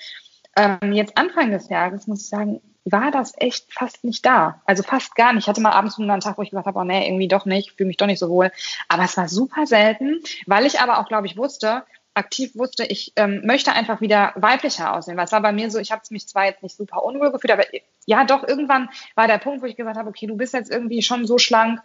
Ähm, jetzt Anfang des Jahres muss ich sagen, war das echt fast nicht da. Also fast gar nicht. Ich hatte mal abends einen Tag, wo ich gesagt habe, oh nee, irgendwie doch nicht, fühle mich doch nicht so wohl. Aber es war super selten, weil ich aber auch, glaube ich, wusste, aktiv wusste, ich ähm, möchte einfach wieder weiblicher aussehen. Weil es war bei mir so, ich habe mich zwar jetzt nicht super unwohl gefühlt, aber ja, doch, irgendwann war der Punkt, wo ich gesagt habe, okay, du bist jetzt irgendwie schon so schlank,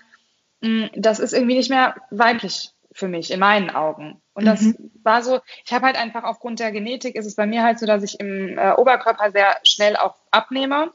mh, mm, das ist irgendwie nicht mehr weiblich für mich, in meinen Augen. Und das mhm. war so, ich habe halt einfach aufgrund der Genetik, ist es bei mir halt so, dass ich im äh, Oberkörper sehr schnell auch abnehme.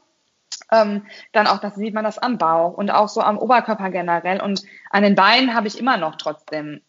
Ähm, dann auch, das sieht man das am Bauch und auch so am Oberkörper generell. Und an den Beinen habe ich immer noch trotzdem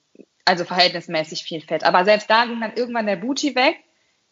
also verhältnismäßig viel Fett. Aber selbst da ging dann irgendwann der Booty weg.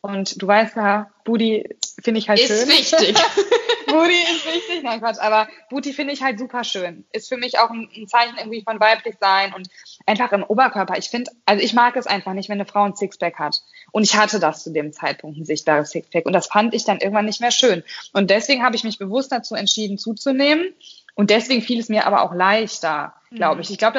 Und du weißt ja, Booty finde ich halt ist schön. Ist wichtig. Booty ist wichtig. Nein, Quatsch. Aber Booty finde ich halt super schön. Ist für mich auch ein, ein, Zeichen irgendwie von weiblich sein und einfach im Oberkörper. Ich finde, also ich mag es einfach nicht, wenn eine Frau ein Sixpack hat. Und ich hatte das zu dem Zeitpunkt, ein sichtbares Sixpack. Und das fand ich dann irgendwann nicht mehr schön. Und deswegen habe ich mich bewusst dazu entschieden, zuzunehmen. Und deswegen fiel es mir aber auch leichter, glaube ich. Mhm. Ich glaube,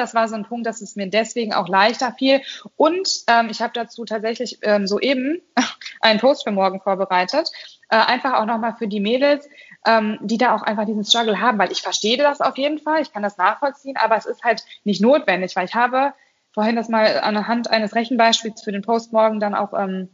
das war so ein Punkt, dass es mir deswegen auch leichter fiel. Und ähm, ich habe dazu tatsächlich ähm, soeben einen Post für morgen vorbereitet. Äh, einfach auch nochmal für die Mädels, ähm, die da auch einfach diesen Struggle haben, weil ich verstehe das auf jeden Fall, ich kann das nachvollziehen, aber es ist halt nicht notwendig, weil ich habe vorhin das mal anhand eines Rechenbeispiels für den Post morgen dann auch ähm,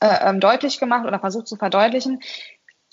äh, ähm, deutlich gemacht oder versucht zu verdeutlichen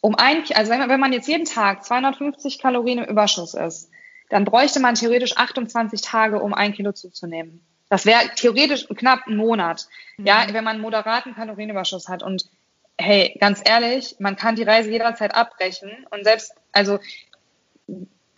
um ein, also wenn man, wenn man jetzt jeden Tag 250 Kalorien im Überschuss ist, dann bräuchte man theoretisch 28 Tage, um ein Kilo zuzunehmen. Das wäre theoretisch knapp ein Monat, mhm. ja, wenn man einen moderaten Kalorienüberschuss hat. Und hey, ganz ehrlich, man kann die Reise jederzeit abbrechen und selbst, also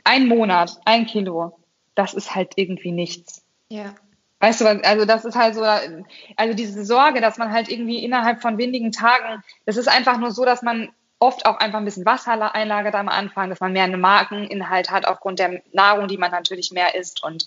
ein Monat, ein Kilo, das ist halt irgendwie nichts. Ja. Weißt du, also das ist halt so, also diese Sorge, dass man halt irgendwie innerhalb von wenigen Tagen, das ist einfach nur so, dass man oft auch einfach ein bisschen Wasser einlagert am Anfang, dass man mehr einen Markeninhalt hat aufgrund der Nahrung, die man natürlich mehr isst und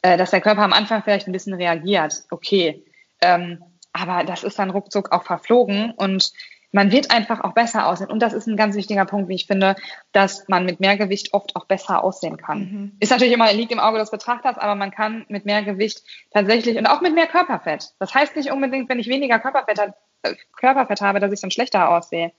äh, dass der Körper am Anfang vielleicht ein bisschen reagiert. Okay. Ähm, aber das ist dann ruckzuck auch verflogen und man wird einfach auch besser aussehen. Und das ist ein ganz wichtiger Punkt, wie ich finde, dass man mit mehr Gewicht oft auch besser aussehen kann. Mhm. Ist natürlich immer, liegt im Auge des Betrachters, aber man kann mit mehr Gewicht tatsächlich und auch mit mehr Körperfett. Das heißt nicht unbedingt, wenn ich weniger Körperfett, äh, Körperfett habe, dass ich dann schlechter aussehe.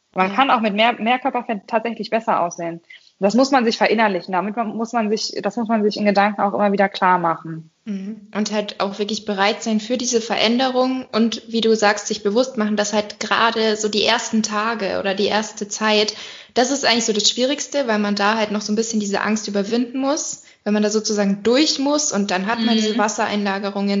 Man ja. kann auch mit mehr, mehr Körperfett tatsächlich besser aussehen. Das muss man sich verinnerlichen. Damit muss man sich, das muss man sich in Gedanken auch immer wieder klar machen. Mhm. Und halt auch wirklich bereit sein für diese Veränderung und wie du sagst, sich bewusst machen, dass halt gerade so die ersten Tage oder die erste Zeit, das ist eigentlich so das Schwierigste, weil man da halt noch so ein bisschen diese Angst überwinden muss, wenn man da sozusagen durch muss und dann hat man mhm. diese Wassereinlagerungen,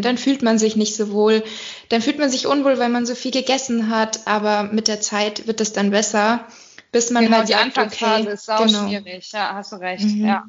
dann fühlt man sich nicht so wohl, dann fühlt man sich unwohl, weil man so viel gegessen hat, aber mit der Zeit wird es dann besser bis man genau, halt die sagt, Anfangsphase okay, ist sau genau. schwierig. Ja, hast du recht. Mhm. Ja.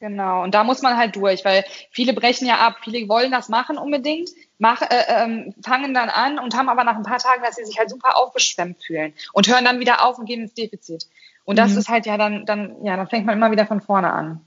Genau, und da muss man halt durch, weil viele brechen ja ab, viele wollen das machen unbedingt, mach, äh, ähm, fangen dann an und haben aber nach ein paar Tagen, dass sie sich halt super aufgeschwemmt fühlen und hören dann wieder auf und gehen ins Defizit. Und das mhm. ist halt ja dann, dann, ja, dann fängt man immer wieder von vorne an.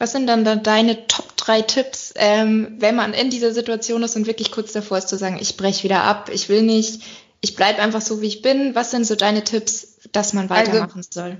Was sind dann, deine Top drei Tipps, ähm, wenn man in dieser Situation ist und wirklich kurz davor ist zu sagen, ich breche wieder ab, ich will nicht, ich bleibe einfach so, wie ich bin. Was sind so deine Tipps, dass man weitermachen also, soll?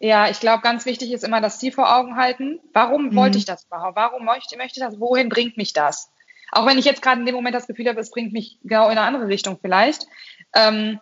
Ja, ich glaube, ganz wichtig ist immer das Ziel vor Augen halten. Warum mhm. wollte ich das überhaupt? Warum möchte, möchte ich das? Wohin bringt mich das? Auch wenn ich jetzt gerade in dem Moment das Gefühl habe, es bringt mich genau in eine andere Richtung vielleicht. Ähm,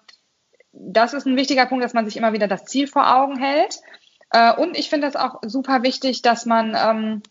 das ist ein wichtiger Punkt, dass man sich immer wieder das Ziel vor Augen hält. Äh, und ich finde das auch super wichtig, dass man, ähm,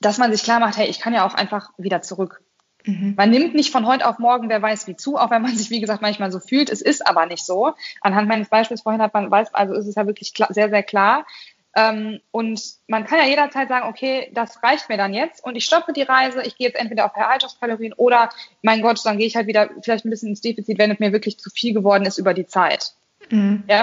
dass man sich klar macht, hey, ich kann ja auch einfach wieder zurück. Mhm. Man nimmt nicht von heute auf morgen, wer weiß wie zu, auch wenn man sich, wie gesagt, manchmal so fühlt. Es ist aber nicht so. Anhand meines Beispiels vorhin hat man, weiß, also ist es ja wirklich klar, sehr, sehr klar. Ähm, und man kann ja jederzeit sagen, okay, das reicht mir dann jetzt und ich stoppe die Reise, ich gehe jetzt entweder auf Erhaltungskalorien oder, mein Gott, dann gehe ich halt wieder vielleicht ein bisschen ins Defizit, wenn es mir wirklich zu viel geworden ist über die Zeit. Mhm. Ja,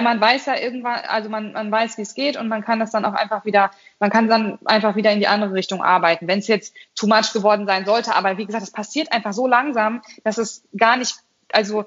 man weiß ja irgendwann, also man, man weiß, wie es geht und man kann das dann auch einfach wieder, man kann dann einfach wieder in die andere Richtung arbeiten, wenn es jetzt too much geworden sein sollte. Aber wie gesagt, es passiert einfach so langsam, dass es gar nicht, also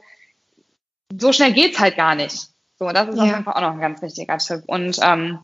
so schnell geht's halt gar nicht. So, das ist ja. auf jeden Fall auch noch ein ganz wichtiger Tipp. Und ähm,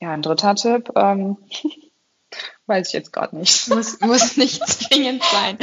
ja, ein dritter Tipp, ähm, Weiß ich jetzt gerade nicht. Muss, muss nicht zwingend sein.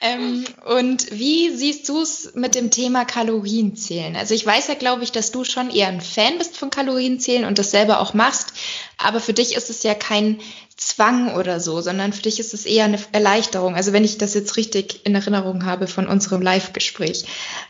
Ähm, und wie siehst du es mit dem Thema Kalorienzählen? Also ich weiß ja, glaube ich, dass du schon eher ein Fan bist von Kalorienzählen und das selber auch machst. Aber für dich ist es ja kein Zwang oder so, sondern für dich ist es eher eine Erleichterung. Also wenn ich das jetzt richtig in Erinnerung habe von unserem Live-Gespräch.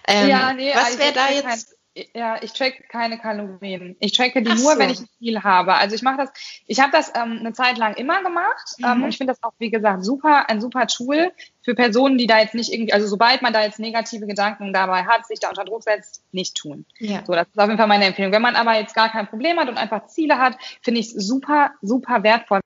Ähm, ja, nee, was wäre da jetzt ja, ich track keine Kalorien. Ich tracke die Ach nur, so. wenn ich ein Ziel habe. Also ich mache das, ich habe das ähm, eine Zeit lang immer gemacht ähm, mhm. ähm, und ich finde das auch, wie gesagt, super, ein super Tool für Personen, die da jetzt nicht irgendwie, also sobald man da jetzt negative Gedanken dabei hat, sich da unter Druck setzt, nicht tun. Ja. So, das ist auf jeden Fall meine Empfehlung. Wenn man aber jetzt gar kein Problem hat und einfach Ziele hat, finde ich es super, super wertvoll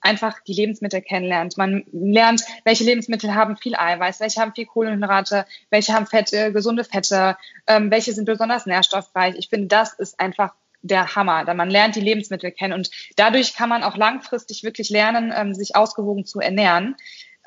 einfach die Lebensmittel kennenlernt. Man lernt, welche Lebensmittel haben viel Eiweiß, welche haben viel Kohlenhydrate, welche haben Fette, gesunde Fette, ähm, welche sind besonders nährstoffreich. Ich finde, das ist einfach der Hammer. Da man lernt die Lebensmittel kennen und dadurch kann man auch langfristig wirklich lernen, ähm, sich ausgewogen zu ernähren.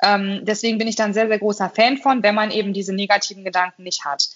Ähm, deswegen bin ich dann sehr, sehr großer Fan von, wenn man eben diese negativen Gedanken nicht hat.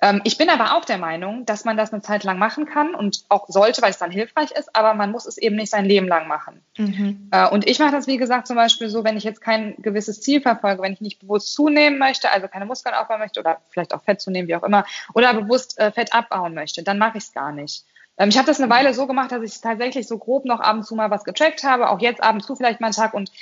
Ähm, ich bin aber auch der Meinung, dass man das eine Zeit lang machen kann und auch sollte, weil es dann hilfreich ist, aber man muss es eben nicht sein Leben lang machen. Mhm. Äh, und ich mache das, wie gesagt, zum Beispiel so, wenn ich jetzt kein gewisses Ziel verfolge, wenn ich nicht bewusst zunehmen möchte, also keine Muskeln aufbauen möchte oder vielleicht auch Fett zunehmen, wie auch immer, oder bewusst äh, Fett abbauen möchte, dann mache ich es gar nicht. Ähm, ich habe das eine Weile so gemacht, dass ich tatsächlich so grob noch ab und zu mal was getrackt habe, auch jetzt ab und zu vielleicht mal einen Tag und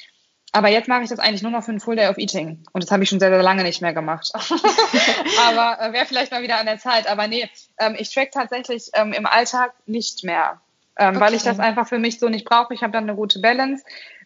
aber jetzt mache ich das eigentlich nur noch für einen Full Day of Eating. Und das habe ich schon sehr, sehr lange nicht mehr gemacht. aber äh, wäre vielleicht mal wieder an der Zeit. Aber nee, ähm, ich track tatsächlich ähm, im Alltag nicht mehr, ähm, okay. weil ich das einfach für mich so nicht brauche. Ich habe dann eine gute Balance.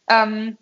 Ähm,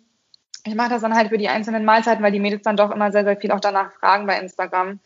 ich mache das dann halt für die einzelnen Mahlzeiten, weil die Mädels dann doch immer sehr, sehr viel auch danach fragen bei Instagram.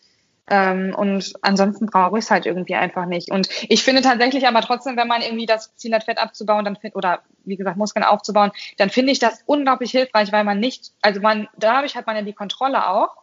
Ähm, und ansonsten brauche ich es halt irgendwie einfach nicht. Und ich finde tatsächlich aber trotzdem, wenn man irgendwie das Ziel hat, Fett abzubauen, dann oder wie gesagt Muskeln aufzubauen, dann finde ich das unglaublich hilfreich, weil man nicht, also man dadurch hat man ja die Kontrolle auch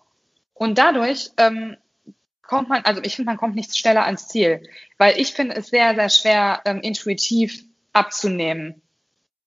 und dadurch ähm, kommt man, also ich finde, man kommt nicht schneller ans Ziel, weil ich finde es sehr, sehr schwer, ähm, intuitiv abzunehmen,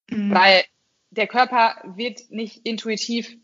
mhm. weil der Körper wird nicht intuitiv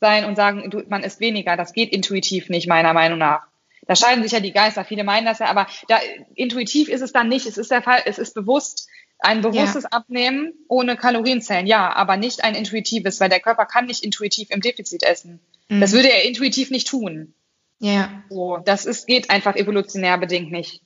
sein und sagen, du, man ist weniger. Das geht intuitiv nicht, meiner Meinung nach. Da scheiden sich ja die Geister. Viele meinen das ja, aber da, intuitiv ist es dann nicht. Es ist der Fall, es ist bewusst. Ein bewusstes ja. Abnehmen ohne Kalorienzellen, ja, aber nicht ein intuitives, weil der Körper kann nicht intuitiv im Defizit essen. Mhm. Das würde er intuitiv nicht tun. Ja. So, das ist, geht einfach evolutionär bedingt nicht.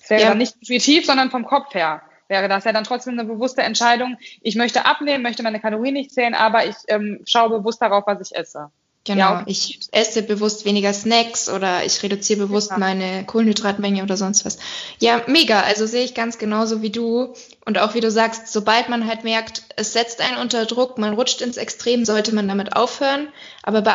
Das wäre ja. dann nicht intuitiv, sondern vom Kopf her wäre das ja dann trotzdem eine bewusste Entscheidung. Ich möchte abnehmen, möchte meine Kalorien nicht zählen, aber ich ähm, schaue bewusst darauf, was ich esse. Genau, ja, ich esse bewusst weniger Snacks oder ich reduziere bewusst ja. meine Kohlenhydratmenge oder sonst was. Ja, mega. Also sehe ich ganz genauso wie du. Und auch wie du sagst, sobald man halt merkt, es setzt einen unter Druck, man rutscht ins Extrem, sollte man damit aufhören. Aber bei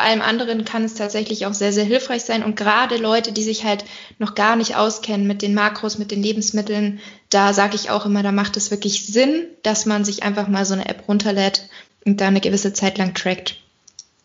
allem anderen kann es tatsächlich auch sehr, sehr hilfreich sein. Und gerade Leute, die sich halt noch gar nicht auskennen mit den Makros, mit den Lebensmitteln, da sage ich auch immer, da macht es wirklich Sinn, dass man sich einfach mal so eine App runterlädt und da eine gewisse Zeit lang trackt.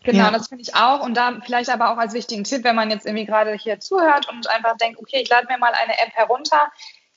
Genau, ja. das finde ich auch. Und da vielleicht aber auch als wichtigen Tipp, wenn man jetzt irgendwie gerade hier zuhört und einfach denkt, okay, ich lade mir mal eine App herunter,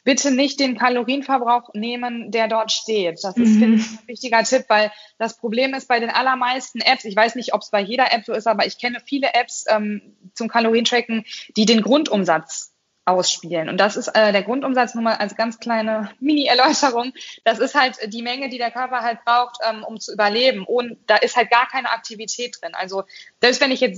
bitte nicht den Kalorienverbrauch nehmen, der dort steht. Das ist, mhm. finde ich, ein wichtiger Tipp, weil das Problem ist bei den allermeisten Apps, ich weiß nicht, ob es bei jeder App so ist, aber ich kenne viele Apps ähm, zum Kalorientracken, die den Grundumsatz ausspielen. Und das ist äh, der Grundumsatz nur mal als ganz kleine Mini-Erläuterung. Das ist halt die Menge, die der Körper halt braucht, ähm, um zu überleben. Und da ist halt gar keine Aktivität drin. Also selbst wenn ich jetzt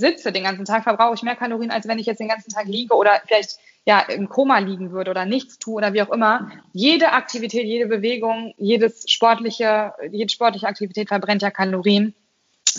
sitze den ganzen Tag, verbrauche ich mehr Kalorien, als wenn ich jetzt den ganzen Tag liege oder vielleicht ja im Koma liegen würde oder nichts tue oder wie auch immer. Jede Aktivität, jede Bewegung, jedes sportliche, jede sportliche Aktivität verbrennt ja Kalorien.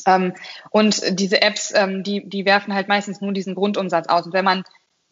Ähm, und diese Apps, ähm, die, die werfen halt meistens nur diesen Grundumsatz aus. Und wenn man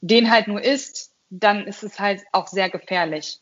den halt nur isst, dann ist es halt auch sehr gefährlich.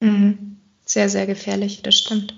Mhm. Sehr, sehr gefährlich, das stimmt.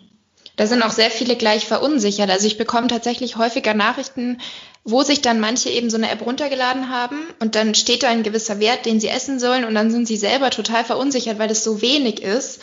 Da sind auch sehr viele gleich verunsichert. Also ich bekomme tatsächlich häufiger Nachrichten, wo sich dann manche eben so eine App runtergeladen haben und dann steht da ein gewisser Wert, den sie essen sollen und dann sind sie selber total verunsichert, weil es so wenig ist.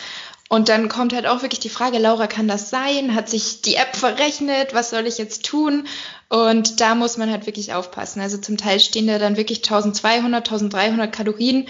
Und dann kommt halt auch wirklich die Frage, Laura, kann das sein? Hat sich die App verrechnet? Was soll ich jetzt tun? Und da muss man halt wirklich aufpassen. Also zum Teil stehen da dann wirklich 1200, 1300 Kalorien.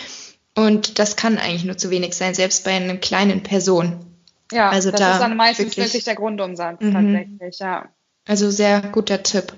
Und das kann eigentlich nur zu wenig sein, selbst bei einer kleinen Person. Ja, also das da ist dann meistens wirklich, wirklich der Grundumsatz mhm. tatsächlich, ja. Also sehr guter Tipp.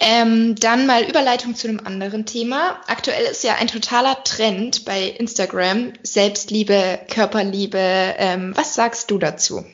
Ähm, dann mal Überleitung zu einem anderen Thema. Aktuell ist ja ein totaler Trend bei Instagram Selbstliebe, Körperliebe. Ähm, was sagst du dazu?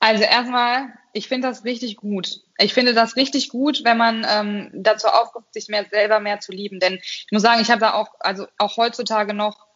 Also erstmal ich finde das richtig gut. Ich finde das richtig gut, wenn man ähm, dazu aufruft, sich mehr selber mehr zu lieben. Denn ich muss sagen, ich habe da auch, also auch heutzutage noch,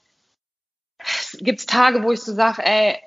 gibt es Tage, wo ich so sage, ey,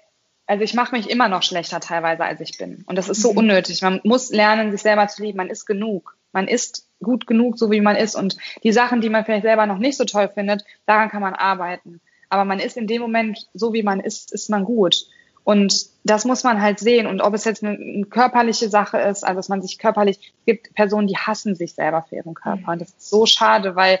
also ich mache mich immer noch schlechter teilweise, als ich bin. Und das ist so mhm. unnötig. Man muss lernen, sich selber zu lieben. Man ist genug. Man ist gut genug, so wie man ist. Und die Sachen, die man vielleicht selber noch nicht so toll findet, daran kann man arbeiten. Aber man ist in dem Moment, so wie man ist, ist man gut. Und das muss man halt sehen. Und ob es jetzt eine, eine, körperliche Sache ist, also dass man sich körperlich, es gibt Personen, die hassen sich selber für ihren Körper. Und das ist so schade, weil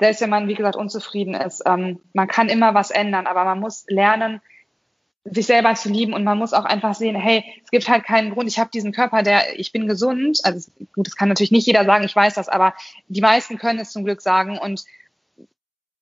selbst wenn man, wie gesagt, unzufrieden ist, ähm, man kann immer was ändern, aber man muss lernen, sich selber zu lieben und man muss auch einfach sehen, hey, es gibt halt keinen Grund, ich habe diesen Körper, der, ich bin gesund, also gut, das kann natürlich nicht jeder sagen, ich weiß das, aber die meisten können es zum Glück sagen. Und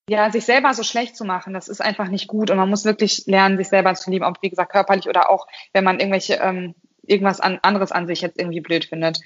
ja, sich selber so schlecht zu machen, das ist einfach nicht gut. Und man muss wirklich lernen, sich selber zu lieben, ob wie gesagt körperlich oder auch, wenn man irgendwelche ähm, irgendwas an, anderes an sich jetzt irgendwie blöd findet.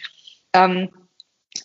Ähm,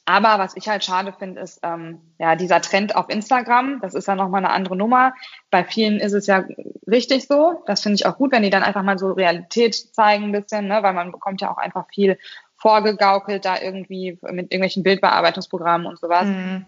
aber was ich halt schade finde, ist ähm, ja dieser Trend auf Instagram. Das ist ja nochmal eine andere Nummer. Bei vielen ist es ja richtig so. Das finde ich auch gut, wenn die dann einfach mal so Realität zeigen ein bisschen, ne? weil man bekommt ja auch einfach viel vorgegaukelt da irgendwie mit irgendwelchen Bildbearbeitungsprogrammen und sowas. Mhm.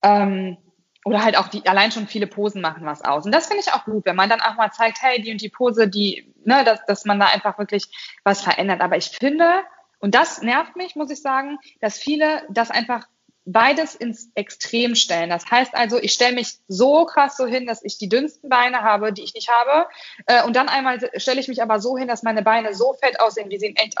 Ähm, oder halt auch die allein schon viele Posen machen was aus. Und das finde ich auch gut, wenn man dann auch mal zeigt, hey, die und die Pose, die, ne, dass, dass man da einfach wirklich was verändert. Aber ich finde, und das nervt mich, muss ich sagen, dass viele das einfach beides ins Extrem stellen. Das heißt also, ich stelle mich so krass so hin, dass ich die dünnsten Beine habe, die ich nicht habe. Äh, und dann einmal stelle ich mich aber so hin, dass meine Beine so fett aussehen, wie sie in echt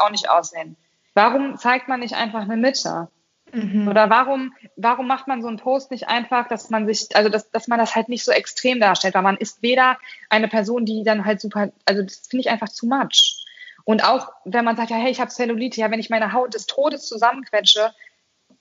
auch nicht aussehen. Warum zeigt man nicht einfach eine Mitte? Mhm. Oder warum, warum macht man so einen Post nicht einfach, dass man sich, also dass, dass man das halt nicht so extrem darstellt, weil man ist weder eine Person, die dann halt super, also das finde ich einfach zu much. Und auch wenn man sagt, ja, hey, ich habe Zellulite, ja, wenn ich meine Haut des Todes zusammenquetsche,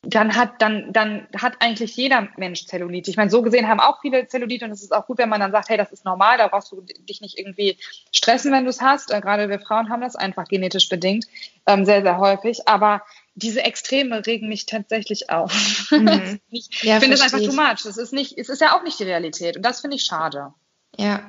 dann hat, dann, dann hat eigentlich jeder Mensch Zellulite. Ich meine, so gesehen haben auch viele Zellulite und es ist auch gut, wenn man dann sagt, hey, das ist normal, da brauchst du dich nicht irgendwie stressen, wenn du es hast. Äh, gerade wir Frauen haben das einfach genetisch bedingt, ähm, sehr, sehr häufig. Aber diese Extreme regen mich tatsächlich auf. Mhm. ich ja, finde es einfach too much. Es ist nicht, es ist ja auch nicht die Realität und das finde ich schade. Ja.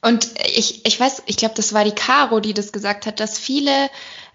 Und ich, ich weiß, ich glaube, das war die Caro, die das gesagt hat, dass viele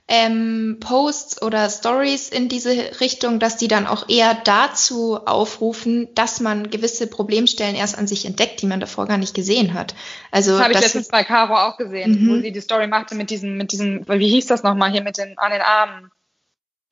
ähm, Posts oder Stories in diese Richtung, dass die dann auch eher dazu aufrufen, dass man gewisse Problemstellen erst an sich entdeckt, die man davor gar nicht gesehen hat. Also das habe ich letztens bei Caro auch gesehen, mhm. wo sie die Story machte mit diesen, mit diesen, wie hieß das nochmal hier mit den an den Armen.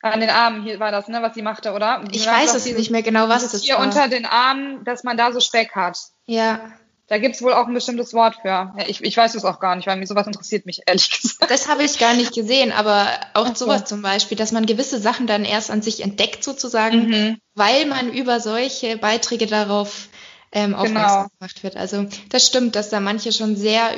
An den Armen hier war das, ne, was sie machte, oder? Die ich weiß es nicht mehr genau, was das hier war. Unter den Armen, dass man da so Speck hat. Ja. Da gibt es wohl auch ein bestimmtes Wort für. Ich, ich weiß es auch gar nicht, weil mir sowas interessiert mich, ehrlich gesagt. Das habe ich gar nicht gesehen, aber auch okay. sowas zum Beispiel, dass man gewisse Sachen dann erst an sich entdeckt sozusagen, mhm. weil man über solche Beiträge darauf ähm, genau. aufmerksam genau. gemacht wird. Also das stimmt, dass da manche schon sehr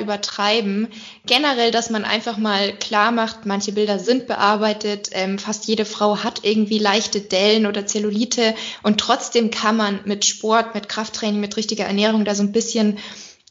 übertreiben. Generell, dass man einfach mal klar macht, manche Bilder sind bearbeitet, ähm, fast jede Frau hat irgendwie leichte Dellen oder Zellulite und trotzdem kann man mit Sport, mit Krafttraining, mit richtiger Ernährung da so ein bisschen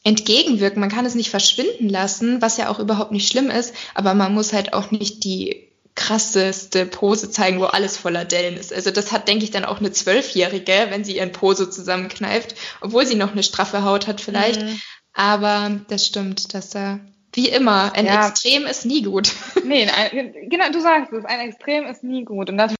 entgegenwirken. Man kann es nicht verschwinden lassen, was ja auch überhaupt nicht schlimm ist, aber man muss halt auch nicht die krasseste Pose zeigen, wo alles voller Dellen ist. Also das hat, denke ich, dann auch eine Zwölfjährige, wenn sie ihren Pose zusammenkneift, obwohl sie noch eine straffe Haut hat vielleicht. Mhm. Aber das stimmt, dass da wie immer, ein ja. Extrem ist nie gut. Nee, ein, genau, du sagst es, ein Extrem ist nie gut. Und das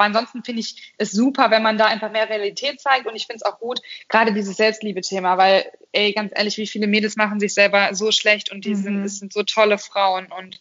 aber ansonsten finde ich es super, wenn man da einfach mehr Realität zeigt und ich finde es auch gut, gerade dieses Selbstliebe-Thema, weil, ey, ganz ehrlich, wie viele Mädels machen sich selber so schlecht und die mhm. sind, das sind so tolle Frauen und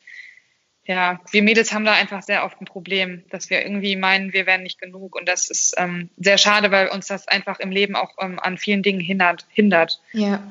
ja, wir Mädels haben da einfach sehr oft ein Problem, dass wir irgendwie meinen, wir wären nicht genug. Und das ist ähm, sehr schade, weil uns das einfach im Leben auch ähm, an vielen Dingen hindert. hindert. Ja,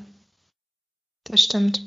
das stimmt.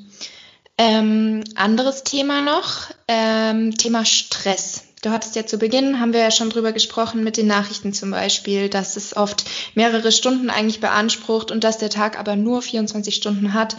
Ähm, anderes Thema noch, ähm, Thema Stress. Du hattest ja zu Beginn, haben wir ja schon drüber gesprochen, mit den Nachrichten zum Beispiel, dass es oft mehrere Stunden eigentlich beansprucht und dass der Tag aber nur 24 Stunden hat.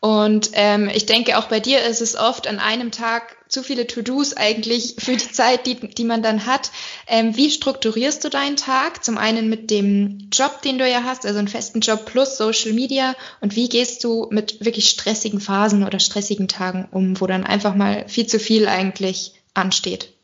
Und ähm, ich denke, auch bei dir ist es oft an einem Tag zu viele To-Dos eigentlich für die Zeit, die, die man dann hat. Ähm, wie strukturierst du deinen Tag? Zum einen mit dem Job, den du ja hast, also einen festen Job plus Social Media. Und wie gehst du mit wirklich stressigen Phasen oder stressigen Tagen um, wo dann einfach mal viel zu viel eigentlich ansteht?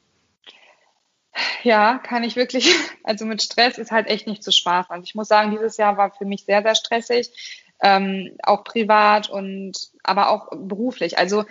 Ja, kann ich wirklich. Also mit Stress ist halt echt nicht zu spaßen. Also ich muss sagen, dieses Jahr war für mich sehr, sehr stressig, ähm, auch privat und aber auch beruflich. Also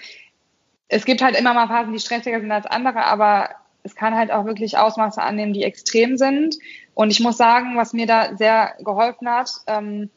es gibt halt immer mal Phasen, die stressiger sind als andere, aber es kann halt auch wirklich Ausmaße annehmen, die extrem sind. Und ich muss sagen, was mir da sehr geholfen hat, ähm,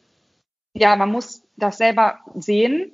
ja, man muss das selber sehen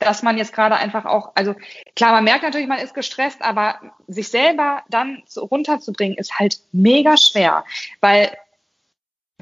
dass man jetzt gerade einfach auch, also klar, man merkt natürlich, man ist gestresst, aber sich selber dann runterzubringen, ist halt mega schwer, weil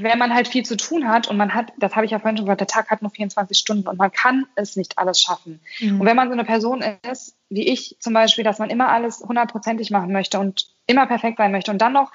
wenn man halt viel zu tun hat und man hat, das habe ich ja vorhin schon gesagt, der Tag hat nur 24 Stunden und man kann es nicht alles schaffen. Mhm. Und wenn man so eine Person ist, wie ich zum Beispiel, dass man immer alles hundertprozentig machen möchte und immer perfekt sein möchte und dann noch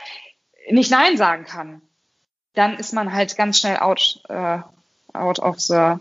nicht Nein sagen kann, dann ist man halt ganz schnell out, äh, out of the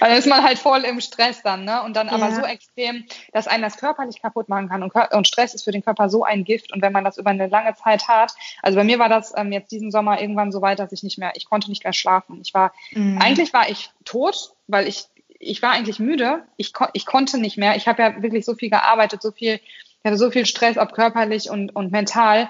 dann ist man halt voll im Stress dann, ne? Und dann aber so extrem, dass einen das körperlich kaputt machen kann. Und, und, Stress ist für den Körper so ein Gift. Und wenn man das über eine lange Zeit hat, also bei mir war das ähm, jetzt diesen Sommer irgendwann so weit, dass ich nicht mehr, ich konnte nicht mehr schlafen. Ich war, mhm. eigentlich war ich tot, weil ich, ich war eigentlich müde. Ich, ich konnte nicht mehr. Ich habe ja wirklich so viel gearbeitet, so viel, ich hatte so viel Stress, ob körperlich und, und mental.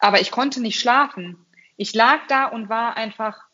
Aber ich konnte nicht schlafen. Ich lag da und war einfach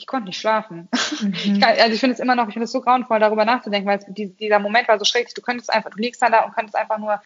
ich konnte nicht schlafen. Mhm. Ich kann, also ich finde es immer noch, ich finde es so grauenvoll, darüber nachzudenken, weil es, dieser Moment war so schrecklich. Du könntest einfach, du liegst dann da und könntest einfach nur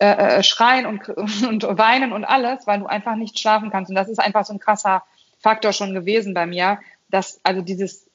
äh, äh schreien und, und weinen und alles, weil du einfach nicht schlafen kannst. Und das ist einfach so ein krasser Faktor schon gewesen bei mir, dass also dieses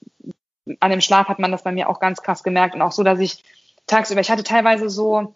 an dem Schlaf hat man das bei mir auch ganz krass gemerkt und auch so, dass ich tagsüber, ich hatte teilweise so,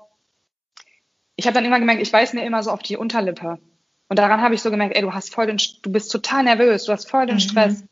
ich habe dann immer gemerkt, ich weiß mir immer so auf die Unterlippe. Und daran habe ich so gemerkt, ey, du hast voll den, du bist total nervös, du hast voll den mhm. Stress.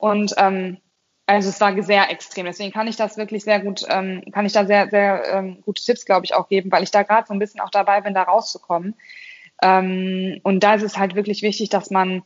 Und ähm, also es war sehr extrem. Deswegen kann ich das wirklich sehr gut, ähm, kann ich da sehr, sehr ähm, gute Tipps, glaube ich, auch geben, weil ich da gerade so ein bisschen auch dabei bin, da rauszukommen. Ähm, und da ist es halt wirklich wichtig, dass man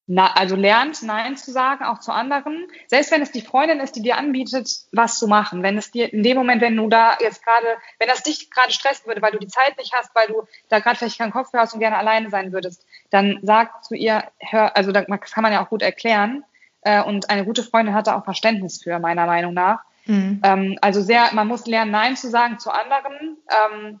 na, also lernt, Nein zu sagen, auch zu anderen. Selbst wenn es die Freundin ist, die dir anbietet, was zu machen. Wenn es dir in dem Moment, wenn du da jetzt gerade, wenn das dich gerade stressen würde, weil du die Zeit nicht hast, weil du da gerade vielleicht keinen Kopf hast und gerne alleine sein würdest, dann sag zu ihr, hör, also das kann man ja auch gut erklären, äh, und eine gute Freundin hat da auch Verständnis für, meiner Meinung nach. Mhm. Ähm, also sehr, man muss lernen, Nein zu sagen zu anderen, ähm,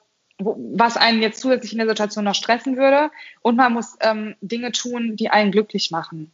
was einen jetzt zusätzlich in der Situation noch stressen würde. Und man muss ähm, Dinge tun, die einen glücklich machen.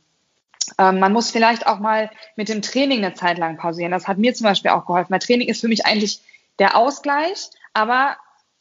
Ähm, man muss vielleicht auch mal mit dem Training eine Zeit lang pausieren. Das hat mir zum Beispiel auch geholfen. Weil Training ist für mich eigentlich der Ausgleich, aber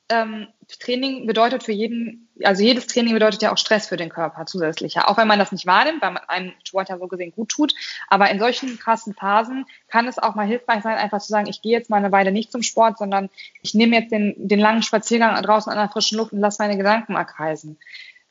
ähm, Training bedeutet für jeden, also jedes Training bedeutet ja auch Stress für den Körper zusätzlicher. Auch wenn man das nicht wahrnimmt, weil man einem Sport ja so gesehen gut tut. Aber in solchen krassen Phasen kann es auch mal hilfreich sein, einfach zu sagen, ich gehe jetzt mal eine Weile nicht zum Sport, sondern ich nehme jetzt den, den langen Spaziergang draußen an der frischen Luft und lasse meine Gedanken mal kreisen.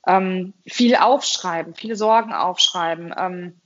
Ähm, viel aufschreiben, viele Sorgen aufschreiben, ähm,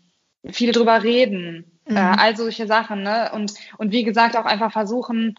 viel drüber reden, äh, mhm. äh, all solche Sachen. Ne? Und, und wie gesagt, auch einfach versuchen,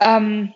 ähm,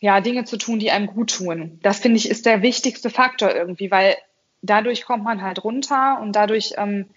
ja, Dinge zu tun, die einem gut tun. Das finde ich ist der wichtigste Faktor irgendwie, weil dadurch kommt man halt runter und dadurch, ähm,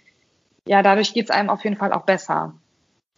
ja, dadurch geht es einem auf jeden Fall auch besser.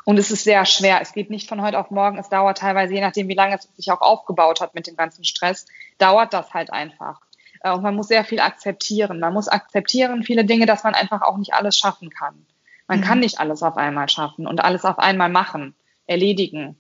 Und es ist sehr schwer. Es geht nicht von heute auf morgen. Es dauert teilweise, je nachdem, wie lange es sich auch aufgebaut hat mit dem ganzen Stress, dauert das halt einfach. Äh, und man muss sehr viel akzeptieren. Man muss akzeptieren viele Dinge, dass man einfach auch nicht alles schaffen kann. Man mhm. kann nicht alles auf einmal schaffen und alles auf einmal machen, erledigen.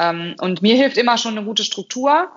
Ähm, und mir hilft immer schon eine gute Struktur.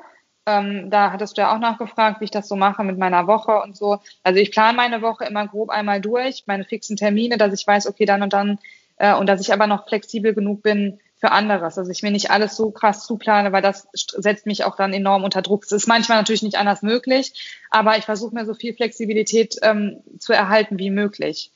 Ähm, da hattest du ja auch nachgefragt, wie ich das so mache mit meiner Woche und so. Also ich plane meine Woche immer grob einmal durch, meine fixen Termine, dass ich weiß, okay, dann und dann, äh, und dass ich aber noch flexibel genug bin für anderes. Also ich mir nicht alles so krass zuplane, weil das setzt mich auch dann enorm unter Druck. Es ist manchmal natürlich nicht anders möglich, aber ich versuche mir so viel Flexibilität ähm, zu erhalten wie möglich,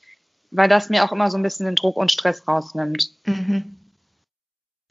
weil das mir auch immer so ein bisschen den Druck und Stress rausnimmt. Mhm.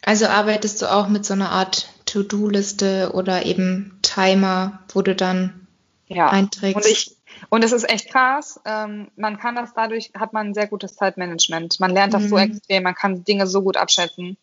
Also arbeitest du auch mit so einer Art To-Do-Liste oder eben Timer, wo du dann ja. einträgst? Und ich und es ist echt krass. Ähm, man kann das dadurch, hat man ein sehr gutes Zeitmanagement. Man lernt das mhm. so extrem, man kann Dinge so gut abschätzen.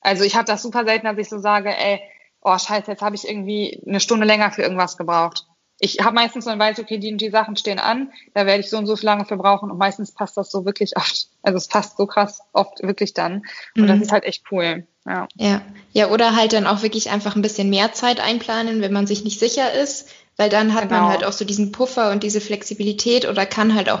Also ich habe das super selten, dass ich so sage, ey, oh scheiße, jetzt habe ich irgendwie eine Stunde länger für irgendwas gebraucht ich habe meistens so ein weiß, okay, die und die Sachen stehen an, da werde ich so und so viel lange für brauchen und meistens passt das so wirklich oft. Also es passt so krass oft wirklich dann. Und mhm. das ist halt echt cool. Ja. ja. Ja, oder halt dann auch wirklich einfach ein bisschen mehr Zeit einplanen, wenn man sich nicht sicher ist. Weil dann hat genau. man halt auch so diesen Puffer und diese Flexibilität oder kann halt auch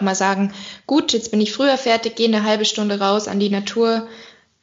mal sagen, gut, jetzt bin ich früher fertig, gehe eine halbe Stunde raus an die Natur,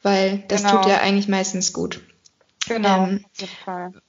weil das genau. tut ja eigentlich meistens gut. Genau, ähm.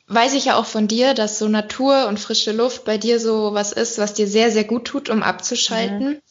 Weiß ich ja auch von dir, dass so Natur und frische Luft bei dir so was ist, was dir sehr, sehr gut tut, um abzuschalten. Mhm.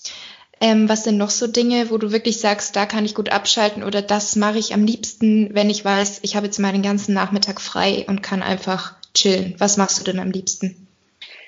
Ähm, was sind noch so Dinge, wo du wirklich sagst, da kann ich gut abschalten oder das mache ich am liebsten, wenn ich weiß, ich habe jetzt mal den ganzen Nachmittag frei und kann einfach chillen. Was machst du denn am liebsten?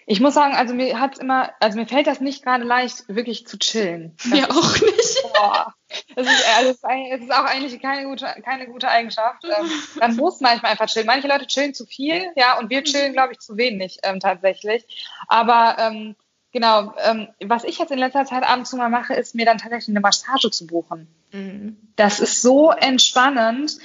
Ich muss sagen, also mir hat's immer, also mir fällt das nicht gerade leicht, wirklich zu chillen. Mir auch nicht. Boah. Das ist, also es ist auch eigentlich keine gute, keine gute Eigenschaft. Ähm, man muss manchmal einfach chillen. Manche Leute chillen zu viel, ja, und wir chillen, glaube ich, zu wenig ähm, tatsächlich. Aber ähm, Genau, ähm, was ich jetzt in letzter Zeit abends mal mache, ist mir dann tatsächlich eine Massage zu buchen. Mhm. Das ist so entspannend.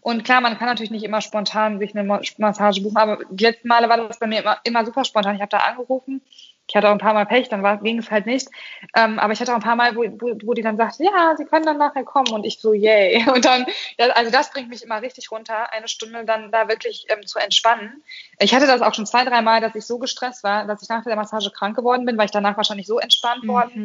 Und klar, man kann natürlich nicht immer spontan sich eine Massage buchen, aber die letzten Male war das bei mir immer, immer super spontan. Ich habe da angerufen, ich hatte auch ein paar Mal Pech, dann ging es halt nicht. Ähm, aber ich hatte auch ein paar Mal, wo, wo, wo die dann sagt, ja, sie können dann nachher kommen und ich so, yay. Und dann, also das bringt mich immer richtig runter, eine Stunde dann da wirklich ähm, zu entspannen. Ich hatte das auch schon zwei, drei Mal, dass ich so gestresst war, dass ich nach der Massage krank geworden bin, weil ich danach wahrscheinlich so entspannt mhm. worden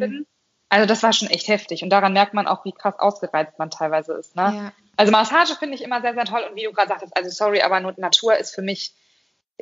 bin. Also das war schon echt heftig. Und daran merkt man auch, wie krass ausgereizt man teilweise ist. Ne? Ja. Also Massage finde ich immer sehr, sehr toll. Und wie du gerade sagtest, also sorry, aber Natur ist für mich,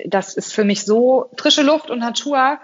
das ist für mich so frische Luft und Natur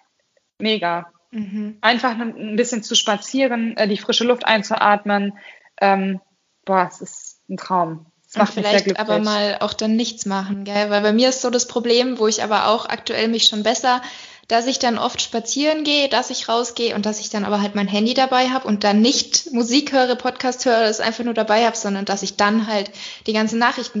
mega. Mhm. Einfach ein bisschen zu spazieren, äh, die frische Luft einzuatmen. Ähm, boah, es ist ein Traum. Das macht Und vielleicht aber mal auch dann nichts machen, gell? Weil bei mir ist so das Problem, wo ich aber auch aktuell mich schon besser dass ich dann oft spazieren gehe, dass ich rausgehe und dass ich dann aber halt mein Handy dabei habe und dann nicht Musik höre, Podcast höre, das einfach nur dabei habe, sondern dass ich dann halt die ganzen Nachrichten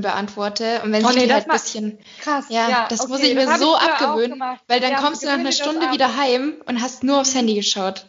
beantworte und wenn oh, nee, die halt ein bisschen krass, ja, ja das okay, muss ich mir so abgewöhnen, weil dann ja, kommst du nach einer Stunde wieder heim und hast nur aufs Handy geschaut.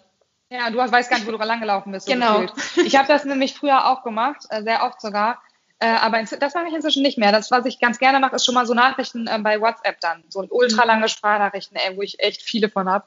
Ja, du weißt gar nicht, wo du lang gelaufen bist. So genau. Gefühlt. Ich habe das nämlich früher auch gemacht, äh, sehr oft sogar. Äh, aber das mache ich inzwischen nicht mehr. Das, was ich ganz gerne mache, ist schon mal so Nachrichten äh, bei WhatsApp dann. So ultra lange Sprachnachrichten, ey, wo ich echt viele von habe.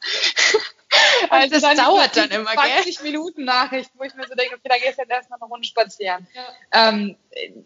also das dann dauert dann immer, 20 gell? Minuten Nachrichten, wo ich mir so denke, okay, da gehst du jetzt erstmal eine Runde spazieren. Ja. Ähm,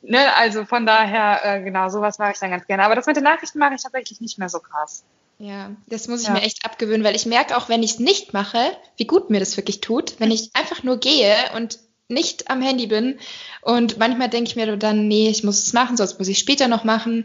ne, also von daher, äh, genau, sowas mache ich dann ganz gerne. Aber das mit den Nachrichten mache ich tatsächlich nicht mehr so krass. Ja, das muss ich ja. mir echt abgewöhnen, weil ich merke auch, wenn ich es nicht mache, wie gut mir das wirklich tut, wenn ich einfach nur gehe und nicht am Handy bin. Und manchmal denke ich mir dann, nee, ich muss es machen, sonst muss ich später noch machen.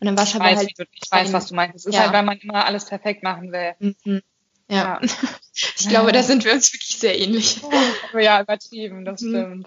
Und dann war es aber halt. Ich weiß, was du meinst. Es ist ja. halt, weil man immer alles perfekt machen will. Mhm. Ja. ja. Ich glaube, da sind wir uns wirklich sehr ähnlich. Oh, ja, übertrieben, das mhm. stimmt.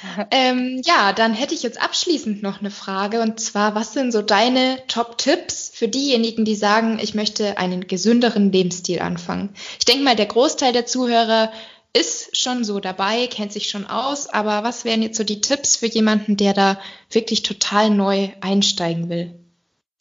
ähm, ja, dann hätte ich jetzt abschließend noch eine Frage und zwar, was sind so deine Top-Tipps für diejenigen, die sagen, ich möchte einen gesünderen Lebensstil anfangen? Ich denke mal, der Großteil der Zuhörer ist schon so dabei, kennt sich schon aus, aber was wären jetzt so die Tipps für jemanden, der da wirklich total neu einsteigen will?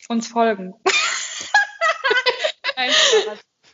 Uns folgen.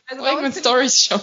also Folgen Stories schon.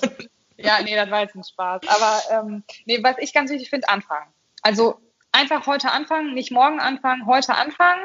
Ja, nee, das war jetzt ein Spaß. Aber ähm, nee, was ich ganz wichtig finde, anfangen. Also einfach heute anfangen, nicht morgen anfangen, heute anfangen.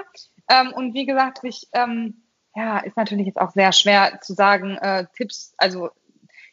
Ähm, und wie gesagt, sich, ähm, ja, ist natürlich jetzt auch sehr schwer zu sagen, äh, Tipps, also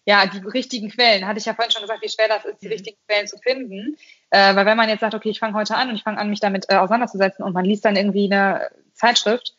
ja, die richtigen Quellen. Hatte ich ja vorhin schon gesagt, wie schwer das ist, die mhm. richtigen Quellen zu finden. Äh, weil wenn man jetzt sagt, okay, ich fange heute an und ich fange an, mich damit äh, auseinanderzusetzen und man liest dann irgendwie eine Zeitschrift,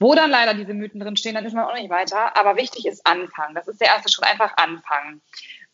wo dann leider diese Mythen drinstehen, dann ist man auch nicht weiter. Aber wichtig ist anfangen. Das ist der erste Schritt, einfach anfangen.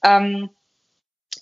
Ähm,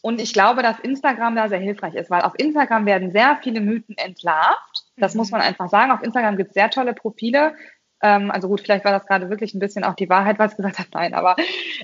und ich glaube, dass Instagram da sehr hilfreich ist, weil auf Instagram werden sehr viele Mythen entlarvt. Das mhm. muss man einfach sagen. Auf Instagram gibt es sehr tolle Profile, ähm, also gut, vielleicht war das gerade wirklich ein bisschen auch die Wahrheit, was ich gesagt habe. Nein, aber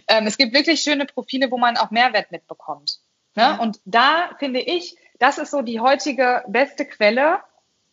ähm, es gibt wirklich schöne Profile, wo man auch Mehrwert mitbekommt. Ne? Ja. Und da finde ich, das ist so die heutige beste Quelle.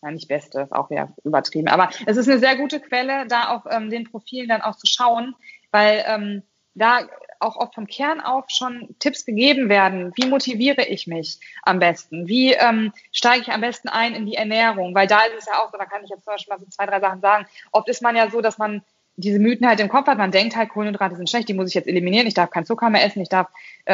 Nein, nicht beste, ist auch wieder übertrieben, aber es ist eine sehr gute Quelle, da auf ähm, den Profilen dann auch zu schauen, weil ähm, da auch oft vom Kern auf schon Tipps gegeben werden. Wie motiviere ich mich am besten? Wie ähm, steige ich am besten ein in die Ernährung? Weil da ist es ja auch so, da kann ich jetzt zum Beispiel mal so zwei, drei Sachen sagen. Oft ist man ja so, dass man diese Mythen halt im Kopf hat. Man denkt halt, Kohlenhydrate sind schlecht, die muss ich jetzt eliminieren. Ich darf keinen Zucker mehr essen, ich darf äh,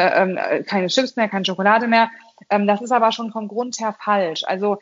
äh, keine Chips mehr, keine Schokolade mehr. Ähm, das ist aber schon vom Grund her falsch. Also,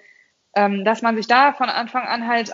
ähm, dass man sich da von Anfang an halt,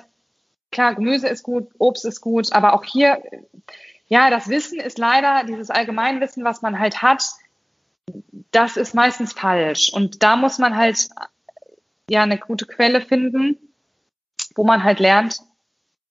klar, Gemüse ist gut, Obst ist gut, aber auch hier ja, das Wissen ist leider, dieses Allgemeinwissen, was man halt hat, das ist meistens falsch. Und da muss man halt ja eine gute Quelle finden, wo man halt lernt,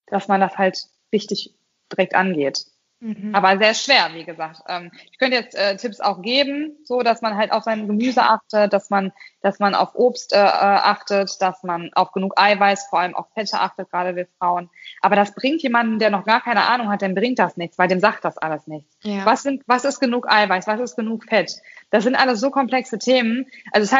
dass man das halt richtig direkt angeht. Mhm. Aber sehr schwer, wie gesagt. Ähm, ich könnte jetzt äh, Tipps auch geben, so dass man halt auf sein Gemüse achtet, dass man, dass man auf Obst äh, äh, achtet, dass man auf genug Eiweiß, vor allem auf Fette achtet, gerade wir Frauen. Aber das bringt jemanden, der noch gar keine Ahnung hat, dem bringt das nichts, weil dem sagt das alles nichts. Ja. Was sind, was ist genug Eiweiß? Was ist genug Fett? Das sind alles so komplexe Themen. Also das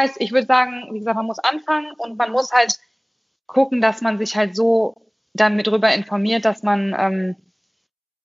heißt, ich würde sagen, wie gesagt, man muss anfangen und man muss halt gucken, dass man sich halt so dann mit drüber informiert, dass man ähm,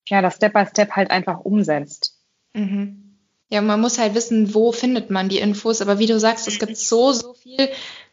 ja, das Step by Step halt einfach umsetzt. Mhm. Ja, man muss halt wissen, wo findet man die Infos. Aber wie du sagst, es gibt so, so viel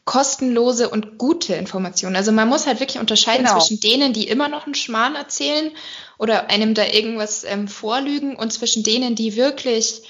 kostenlose und gute Informationen. Also man muss halt wirklich unterscheiden genau. zwischen denen, die immer noch einen Schmarrn erzählen oder einem da irgendwas ähm, vorlügen und zwischen denen, die wirklich,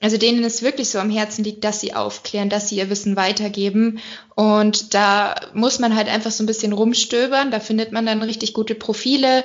also denen es wirklich so am Herzen liegt, dass sie aufklären, dass sie ihr Wissen weitergeben. Und da muss man halt einfach so ein bisschen rumstöbern. Da findet man dann richtig gute Profile,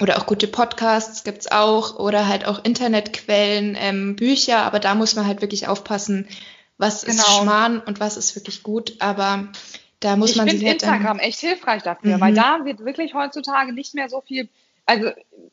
oder auch gute Podcasts gibt's auch. Oder halt auch Internetquellen, ähm, Bücher, aber da muss man halt wirklich aufpassen, was genau. ist Schmarrn und was ist wirklich gut, aber da muss ich man sich halt Instagram echt hilfreich dafür, mhm. weil da wird wirklich heutzutage nicht mehr so viel, also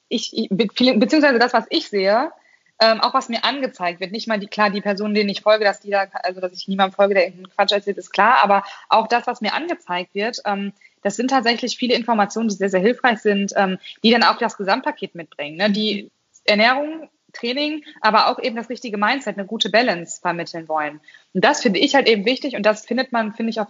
ich, ich beziehungsweise das, was ich sehe, ähm, auch was mir angezeigt wird, nicht mal die, klar, die Person, denen ich folge, dass die da, also dass ich niemandem folge, der irgendeinen Quatsch erzählt, ist klar, aber auch das, was mir angezeigt wird, ähm, das sind tatsächlich viele Informationen, die sehr, sehr hilfreich sind, ähm, die dann auch das Gesamtpaket mitbringen. Ne? Die Ernährung, Training, aber auch eben das richtige Mindset, eine gute Balance vermitteln wollen. Und das finde ich halt eben wichtig und das findet man, finde ich, auf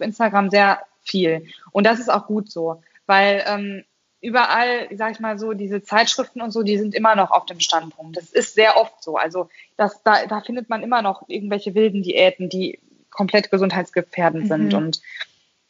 Instagram sehr viel. Und das ist auch gut so, weil ähm, überall, sag ich mal so, diese Zeitschriften und so, die sind immer noch auf dem Standpunkt. Das ist sehr oft so. Also das, da, da findet man immer noch irgendwelche wilden Diäten, die komplett gesundheitsgefährdend mhm. sind. Und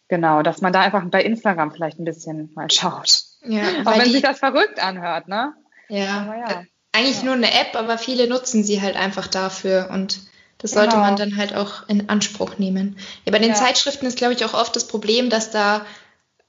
Genau, dass man da einfach bei Instagram vielleicht ein bisschen mal schaut. Ja, Auch wenn die, sich das verrückt anhört, ne? Ja. ja. Eigentlich ja. nur eine App, aber viele nutzen sie halt einfach dafür und das sollte genau. man dann halt auch in Anspruch nehmen. Ja, bei den ja. Zeitschriften ist, glaube ich, auch oft das Problem, dass da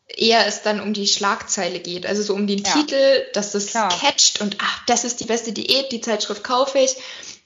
eher es dann um die Schlagzeile geht, also so um den. Titel, dass das Klar. catcht und ach, das ist die beste Diät, die Zeitschrift kaufe ich.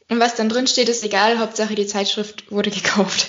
Und was dann drin steht, ist egal, Hauptsache die Zeitschrift wurde gekauft.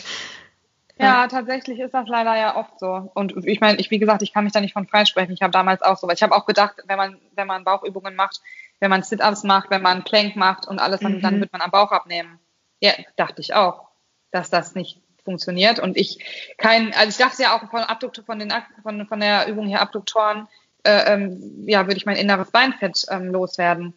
Ja, tatsächlich ist das leider ja oft so. Und ich meine, ich, wie gesagt, ich kann mich da nicht von freisprechen. Ich habe damals auch so, weil ich habe auch gedacht, wenn man, wenn man Bauchübungen macht, wenn man Sit-Ups macht, wenn man Plank macht und alles, dann, mhm. dann wird man am Bauch abnehmen. Ja, dachte ich auch, dass das nicht funktioniert. Und ich kein, also ich dachte ja auch von Abduktor, von den von, von der Übung hier Abduktoren, äh, ähm, ja, würde ich mein inneres Beinfett ähm, loswerden.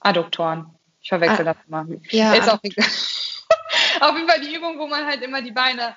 Adduktoren. Ich verwechsel ah, das immer. Ja. Ist auch egal. Auf jeden Fall die Übung, wo man halt immer die Beine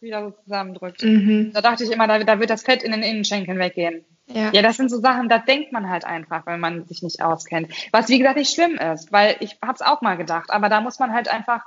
wieder so zusammendrückt. Mhm. Da dachte ich immer, da, da wird das Fett in den Innenschenkeln weggehen. Ja. ja, das sind so Sachen, da denkt man halt einfach, wenn man sich nicht auskennt. Was wie gesagt nicht schlimm ist, weil ich habe es auch mal gedacht, aber da muss man halt einfach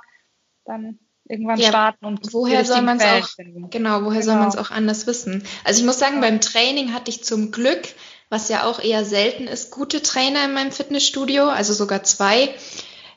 dann irgendwann ja, starten und woher soll man es auch finden. genau woher genau. soll man es auch anders wissen also ich muss sagen beim Training hatte ich zum Glück was ja auch eher selten ist gute Trainer in meinem Fitnessstudio also sogar zwei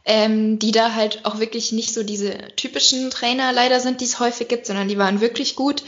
ähm, die da halt auch wirklich nicht so diese typischen Trainer leider sind die es häufig gibt sondern die waren wirklich gut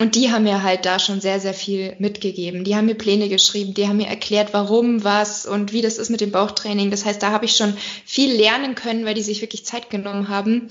und die haben mir halt da schon sehr, sehr viel mitgegeben. Die haben mir Pläne geschrieben, die haben mir erklärt, warum, was und wie das ist mit dem Bauchtraining. Das heißt, da habe ich schon viel lernen können, weil die sich wirklich Zeit genommen haben.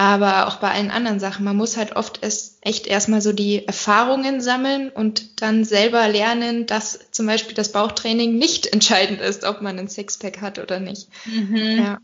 Aber auch bei allen anderen Sachen, man muss halt oft es echt erstmal so die Erfahrungen sammeln und dann selber lernen, dass zum Beispiel das Bauchtraining nicht entscheidend ist, ob man ein Sixpack hat oder nicht. Mhm. Ja.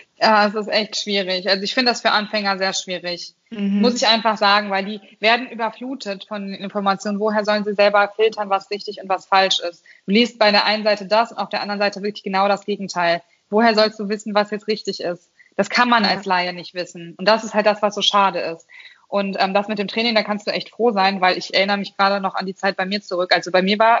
ja, es ist echt schwierig. Also ich finde das für Anfänger sehr schwierig. Mhm. Muss ich einfach sagen, weil die werden überflutet von Informationen. Woher sollen sie selber filtern, was richtig und was falsch ist? Du liest bei der einen Seite das und auf der anderen Seite wirklich genau das Gegenteil. Woher sollst du wissen, was jetzt richtig ist? Das kann man als Laie nicht wissen. Und das ist halt das, was so schade ist. Und ähm, das mit dem Training, da kannst du echt froh sein, weil ich erinnere mich gerade noch an die Zeit bei mir zurück. Also bei mir war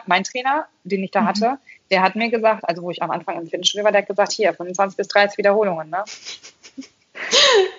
mein Trainer, den ich da mhm. hatte, der hat mir gesagt, also wo ich am Anfang im Fitnessstudio war, der hat gesagt, hier, 25 bis 30 Wiederholungen, ne?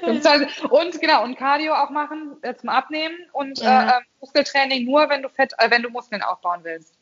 und genau, und Cardio auch machen äh, zum Abnehmen und ja. äh, ähm, Muskeltraining nur, wenn du Fett, äh, wenn du Muskeln aufbauen willst.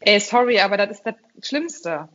Ey, sorry, aber das ist das Schlimmste.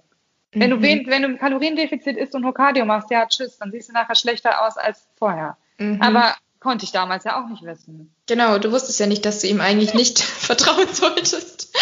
Wenn du, mhm. wen, wenn du ein Kaloriendefizit isst und Cardio machst, ja, tschüss, dann siehst du nachher schlechter aus als vorher. Mhm. Aber konnte ich damals ja auch nicht wissen. Genau, du wusstest ja nicht, dass du ihm eigentlich nicht vertrauen solltest.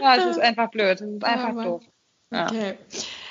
Ja, es ist einfach blöd. Es ist einfach ja, doof. Ja. Okay.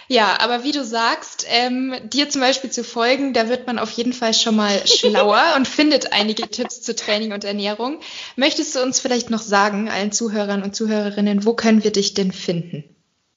Ja, aber wie du sagst, ähm, dir zum Beispiel zu folgen, da wird man auf jeden Fall schon mal schlauer und findet einige Tipps zu Training und Ernährung. Möchtest du uns vielleicht noch sagen, allen Zuhörern und Zuhörerinnen, wo können wir dich denn finden?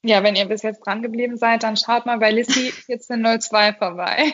Ja, wenn ihr bis jetzt dran geblieben seid, dann schaut mal bei Lissy 1402 vorbei.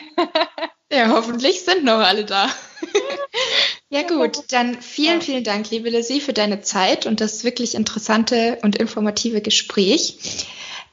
ja, hoffentlich sind noch alle da. ja gut, dann vielen, vielen Dank, liebe Lissy, für deine Zeit und das wirklich interessante und informative Gespräch.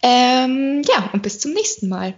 Ähm, ja, und bis zum nächsten Mal.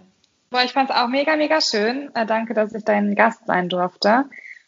Boah, ich fand es auch mega, mega schön. Äh, danke, dass ich dein Gast sein durfte.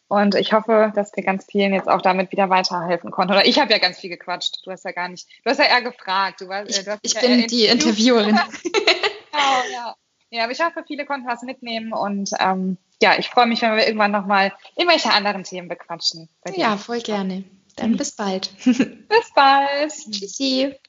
Und ich hoffe, dass wir ganz vielen jetzt auch damit wieder weiterhelfen konnten. Oder ich habe ja ganz viel gequatscht. Du hast ja gar nicht, du hast ja eher gefragt. Du warst, ich, du ich ja bin die Interviewerin. genau, ja. Ja, aber ich hoffe, viele konnten was mitnehmen und ähm, ja, ich freue mich, wenn wir irgendwann nochmal irgendwelche anderen Themen bequatschen. Ja, voll gerne. Dann bis bald. bis bald. Tschüssi.